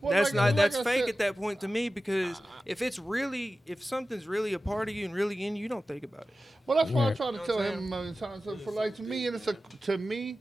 Well, that's like- not like that's I fake said- at that point to me because if it's really if something's really a part of you and really in you, you don't think about it. Well, that's why I Right. try to Know tell him a million times. So for like to me, and it's a to me,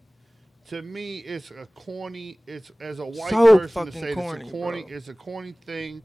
to me, it's a corny. It's as a white So person to say corny, it's a corny. bro. It's a corny thing.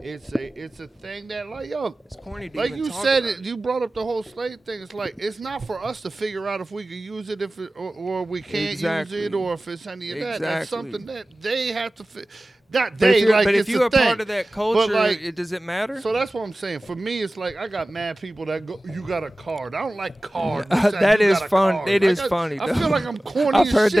It's a it's a thing that like yo, It's corny to like you said it. You brought up the whole slave thing. It's like it's not for us to figure out if we can use it, if it, or, or we can't Exactly. use it, or if it's any of that. That's something that they have to. Fi- not But if you're, like but it's if you're a a thing. part of that culture, like- it, does it matter? So that's what I'm saying. For me, it's like I got mad people that go, "You got a card." I don't like cards. Uh, You say, that "You is got a fun- card." it Like, is I- funny, I though. feel like I'm corny. I've as heard shit.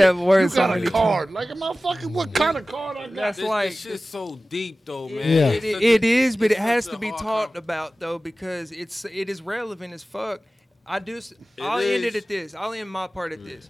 that word You so got many a card. Like, am I fucking? What kind of card I got? That's This, like- this shit's so deep though, man. Yeah. It, It's it a- is, but it has to be talked about though because it's it is relevant as fuck. I do. It I'll end it at this. I'll end my part at this.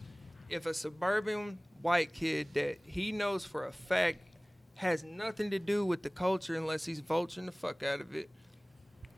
If a suburban white kid that he knows for a fact has nothing to do with the culture unless he's vulturing the fuck out of it,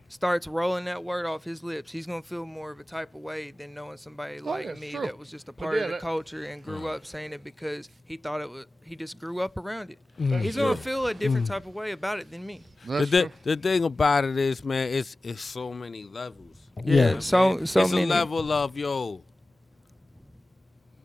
starts rolling that word off his lips, he's gonna feel more of a type of way than knowing somebody Oh, like me true. that was just a part yeah, of the that- culture and grew up saying it because he thought it was. He just grew up around it. Mm. He's gonna feel a different type of way about it than me. The, That's the thing about it is, man, it's it's so many levels. Yeah. So so it's many. a level of yo.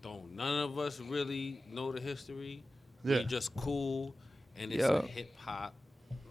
Don't none of us really know the history. Yeah. We just cool, and it's Yeah. a hip hop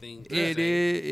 thing. to say.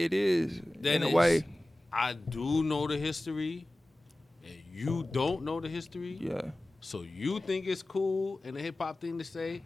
It is. Then in a way. I do know the history, and you don't know the history. Yeah. So you think it's cool and a hip hop thing to say,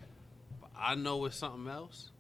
but I know it's something else.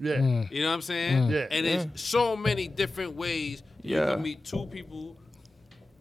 Yeah. Mm. You know what I'm saying? Yeah. And it's so many different ways you Yeah. can meet two people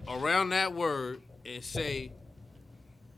around that word and say,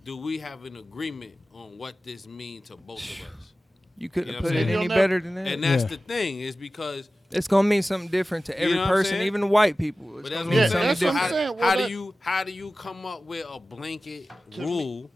do we have an agreement on what this means to both of us? You couldn't You know have put it any You'll better than that. And that's Yeah. the thing is because it's gonna mean something different to every know person, even the white people. It's But that's mean what Yeah, something that's what I'm how, saying. Well, how do you how do you come up with a blanket rule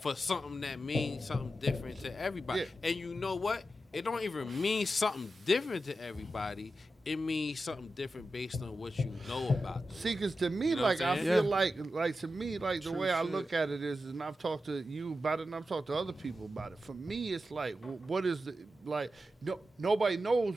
for something that means something different to everybody? Yeah. And you know what? It don't even mean something different to everybody. It means something different based on what you know about. them. See, because to me, You know like I feel? Yeah. like, like to me, like the True way I look at it is, and I've talked to you about it, and I've talked to other people about it. For me, it's like, what is the like? No, nobody knows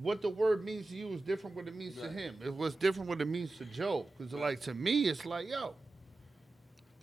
what the word means to you is different what it means to him. It was different what it means to Joe. Because like to me, it's like yo.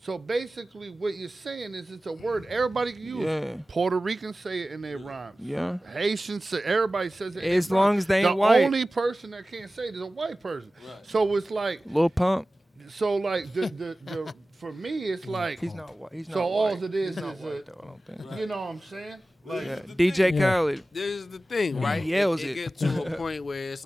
So basically, what you're saying is it's a word everybody can use. Yeah. Puerto Ricans say it in their rhymes. Yeah. Haitians say everybody says it. As long rhymes. as they the ain't white. The only person that can't say it is a white person. So it's like Lil Pump. so like the the, the for me it's like He's not white. He's not So all white. it is He's is white a- though. I don't think. you know what I'm saying? Like Yeah. DJ thing. Yeah. Khaled. This is the thing, right? yells it, it. gets to a point where it's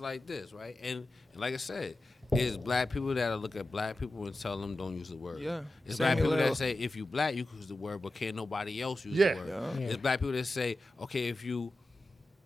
like this, right? And, and like I said, it's black people that look at black people and tell them don't use the word. Yeah. It's black people L. that say if you black you can use the word, but can't nobody else use Yeah. the word. Yeah. Yeah. It's black people that say okay if you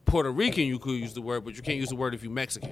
Puerto Rican you could use the word, but you can't use the word if you Mexican.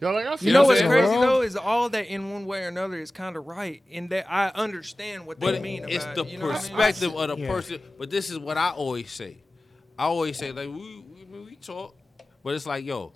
yo, like I see You know what's I'm crazy though is all that in one way or another is kind of right in that I understand what But they mean. it's about the it, you know what I mean? perspective of the Yeah. person. But this is what I always say. I always say like we we, we talk, but it's like yo,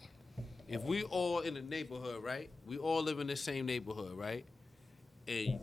if we all in the neighborhood, right? We all live in the same neighborhood, right? And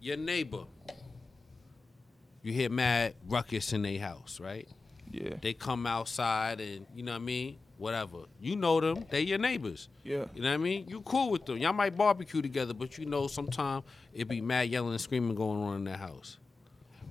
your neighbor, you hear mad ruckus in their house, right? Yeah. They come outside and you know what I mean, whatever. You know them, they your neighbors. Yeah. You know what I mean? You cool with them. Y'all might barbecue together, but you know sometimes it be mad yelling and screaming going on in that house.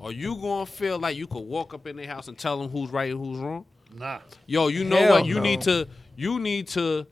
Are you gonna feel like you could walk up in their house and tell them who's right and who's wrong? nah. Yo, you know Hell what? You no. need to you need to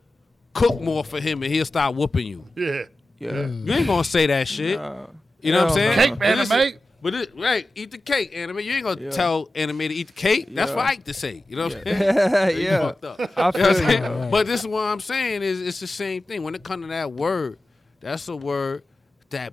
cook more for him and he'll start whooping you. Yeah. Yeah. Mm. You ain't gonna say that shit. Nah. You know what I'm Hell saying? no. Cake, But listen- But it, right, eat the cake, Anna Mae. You ain't gonna Yeah. tell Anna Mae to eat the cake. That's Yeah. for Ike to say. You know what I'm saying? You yeah. fucked up. I You know what I'm you. saying? Right. But this is what I'm saying is it's the same thing. When it comes to that word, that's a word that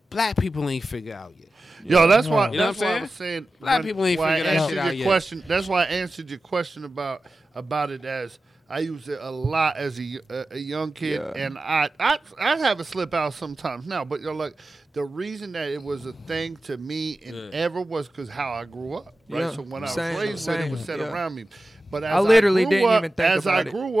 black people ain't figure out yet. Yo, that's why. You know that's what I'm saying? I was saying. Black when- people ain't why figured that answered shit your out yet. question. That's why I answered your question about about it as I use it a lot as a, a, a young kid, Yeah. and I, I I have it slip out sometimes now. But you're like the reason that it was a thing to me and Yeah. ever was because how I grew up. Right. Yeah. So when I Same, was raised with it, was said yeah. around me. But as I literally grew didn't up, even think as I about it. grew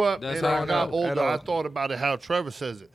up That's and I I got know, older, I thought about it how Trevor says it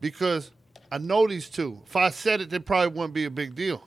because I know these two. If I said it, it probably wouldn't be a big deal.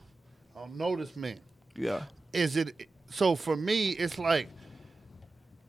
I don't know this man Yeah. is it so for me it's like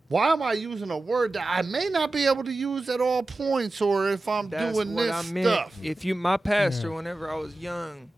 why am i using a word that i may not be able to use at all points or if i'm That's doing what this I meant. stuff If you, my pastor, Yeah. whenever I was young,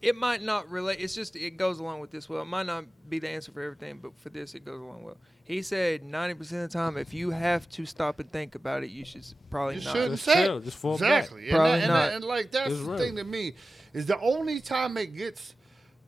it might not relate. It's just it goes along with this well. It might not be the answer for everything, but for this, it goes along well. He said ninety percent of the time, if you have to stop and think about it, you should probably You not. shouldn't Just say it. just fall back. exactly. And, Probably that- and, that- and like that's It's the real. thing to me is the only time it gets,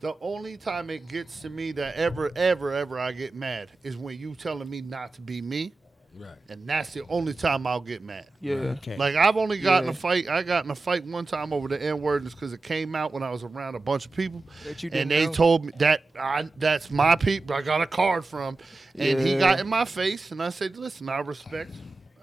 the only time it gets to me that ever, ever, ever I get mad is when you telling me not to be me, Right. and that's the only time I'll get mad. Yeah. Okay. Like I've only gotten Yeah. a fight. I got in a fight one time over the N word, just because it came out when I was around a bunch of people, That you and they know? told me that I that's my people. I got a card from, and he got in my face, and I said, "Listen, I respect,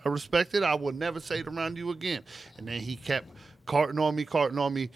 I respect it. I will never say it around you again." And then he kept carting on me, carting on me.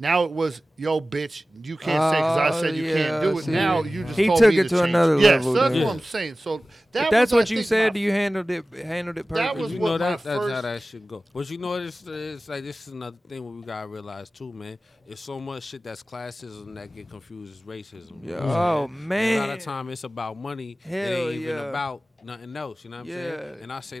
Now it was, yo, bitch, you can't say because I Oh, said you yeah, can't do it. see. Now you just He told took me it to change. another yes, level that's then. what I'm saying. So that that's was, I what you said, my you handled it handled it perfectly. That was you what know my that, that's how first- that should go. But you know it's, it's like this is another thing we gotta realize too, man. It's so much shit that's classism that get confused as racism. you Yeah. know Oh, saying? And man. A lot of time it's about money. it Hell ain't even yeah. about nothing else. You know what I'm Yeah. saying? And I say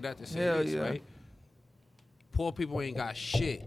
that to say Hell this, yeah. right? Poor people ain't got shit.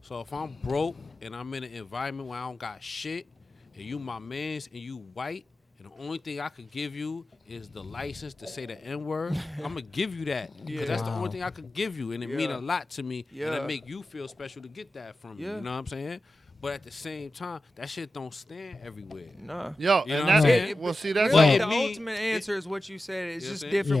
So if I'm broke and I'm in an environment where I don't got shit, and you my mans and you white, and the only thing I could give you is the license to say the N word, I'm gonna give you that. Because Yeah. that's the only thing I could give you, and it mean a lot to me, and it make you feel special to get that from me. Yeah. You know what I'm saying? But at the same time, that shit don't stand everywhere. Nah. Yo, You know and that's saying? well. See, that's Well, all- it the mean- ultimate answer is what you said. It's You just what I'm saying? different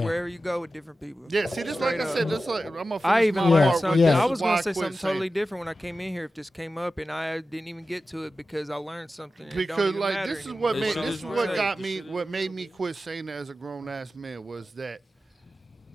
Yeah. wherever you go with different people. Yeah, see, this like Straight I said, up. this like I'm gonna I finish even learned something. yeah. I was gonna say something saying- totally different when I came in here. If this came up and I didn't even get to it because I learned something. and it don't because like this is anymore. what made should this is is what what got me It should what is made me quit saying that as a grown ass man was that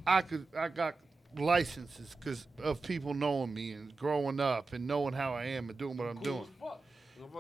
I could I got licenses because of people knowing me and growing up and knowing how I am and doing what I'm doing.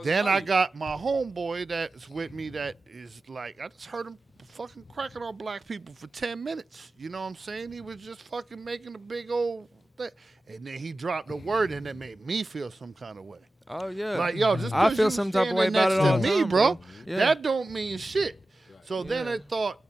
Then I got my homeboy that's with me that is like I just heard him fucking cracking on black people for ten minutes. You know what I'm saying? He was just fucking making a big old thing. And then he dropped a word and that made me feel some kind of way. Oh yeah. Like yo, just I feel some type of way standing about it next to all me, time, bro. bro. Yeah. That don't mean shit. So then I thought,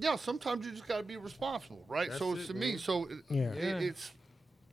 yeah, sometimes you just gotta be responsible, right? That's so it, to me, so it, Yeah. it- Yeah. it's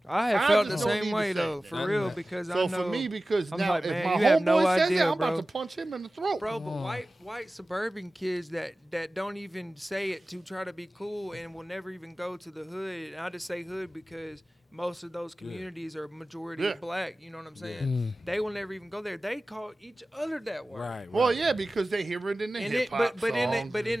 I have I felt the just don't need same way though, that. for That- real, that- because so I know. for me because I'm now like, if my you have no homeboy says idea, that, I'm bro. about to punch him in the throat. Bro, but mm. white white suburban kids that that don't even say it to try to be cool and will never even go to the hood. And I just say hood because most of those communities are majority Yeah. black. You know what I'm saying? Mm. They will never even go there. They call each other that word. Right. Well, right. yeah, because they hear it in the And hip hop but but in the, songs but in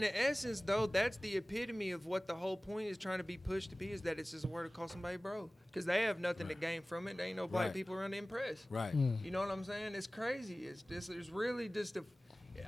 the essence though, that's the epitome of what the whole point is trying to be pushed to be is that it's just a word to call somebody bro because they have nothing to gain from it. There ain't no black Right. people around to impress. Right. Mm. You know what I'm saying? It's crazy. It's just it's really just a.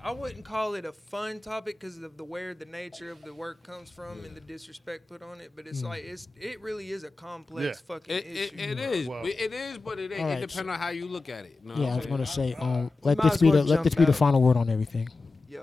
I wouldn't call it a fun topic because of the where the nature of the work comes from and the disrespect put on it. But it's like it's it really is a complex Yeah. fucking It, it, issue. it is. Well- it is, but it ain't. All it right, depends on how you look at it. You know what Yeah, I was gonna say, um, let this be well the let this be the final word on everything. yeah.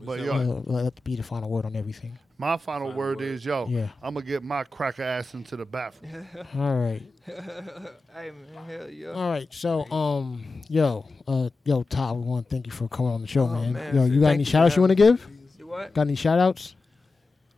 But yo, Uh, let it be the final word on everything. my final word is yo. Yeah. I'm gonna get my cracker ass into the bathroom. All right, Hey man, hell yeah. all right. So, um, yo, uh, yo, Todd, we want to thank you for coming on the show, Oh, man. man, Yo, you got any you shout outs you want to give? You what? Got any shout outs?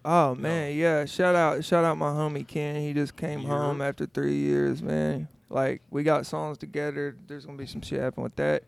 Oh man, yeah. Shout out, shout out my homie Ken. He just came Yeah. home after three years, man. Like we got songs together. There's gonna be some shit happen with that.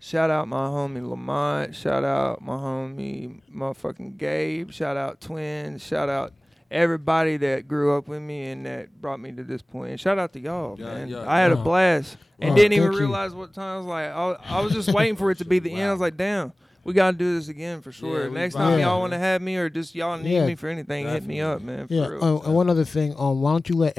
Shout out my homie Lamont. Shout out my homie motherfucking Gabe. Shout out Twin. Shout out everybody that grew up with me and that brought me to this point. And shout out to y'all, Yeah, man. yeah. I had a blast and Wow, didn't even thank you. realize what time. I was like, I, I was just waiting for it to be the end. I was like, damn. We gotta do this again for sure. Yeah, Next vibe, time y'all want to have me or just y'all need Yeah. me for anything, hit me up, man. For Yeah. real. Uh, and one other thing, um, why don't you let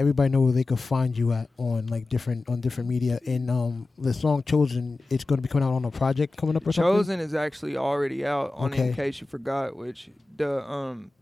everybody know where they can find you at on like different on different media? And um, the song "Chosen" it's going to be coming out on a project coming up or something. Chosen is actually already out on Okay. in case you forgot, which the um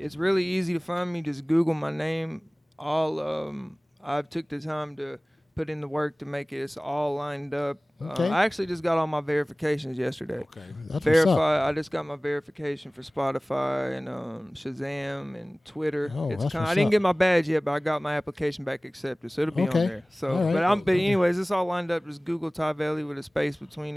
it's really easy to find me. Just Google my name. All um I've took the time to put in the work to make it it's all lined up. Uh, I actually just got all my verifications yesterday. Okay. That's what's up. Verify. I just got my verification for Spotify and um, Shazam and Twitter. Oh, it's that's kinda, I didn't up. get my badge yet, but I got my application back accepted, so it'll be Okay. on there. So, All right. but I'm. But anyways, it's all lined up. Just Google Ty Velli with a space between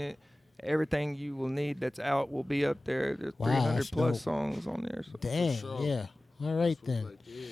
it. Everything you will need that's out will be up there. There's Wow, 300 that's plus dope. songs on there. So. Dang. sure. Yeah. All right then. Like, yeah.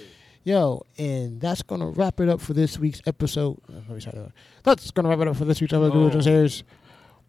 Yo, and that's gonna wrap it up for this week's episode. uh, let me start over. That's gonna wrap it up for this week's episode of Oh. Original Series.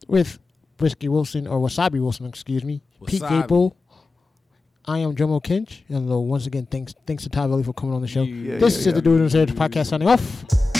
with Whiskey Wilson or Wasabi Wilson, excuse me, Pete Wasabi. Gable. I am Jomo Kinch, and once again, thanks thanks to Ty Velli for coming on the show. Yeah, this yeah, is yeah. the Doers and Sayers podcast signing off.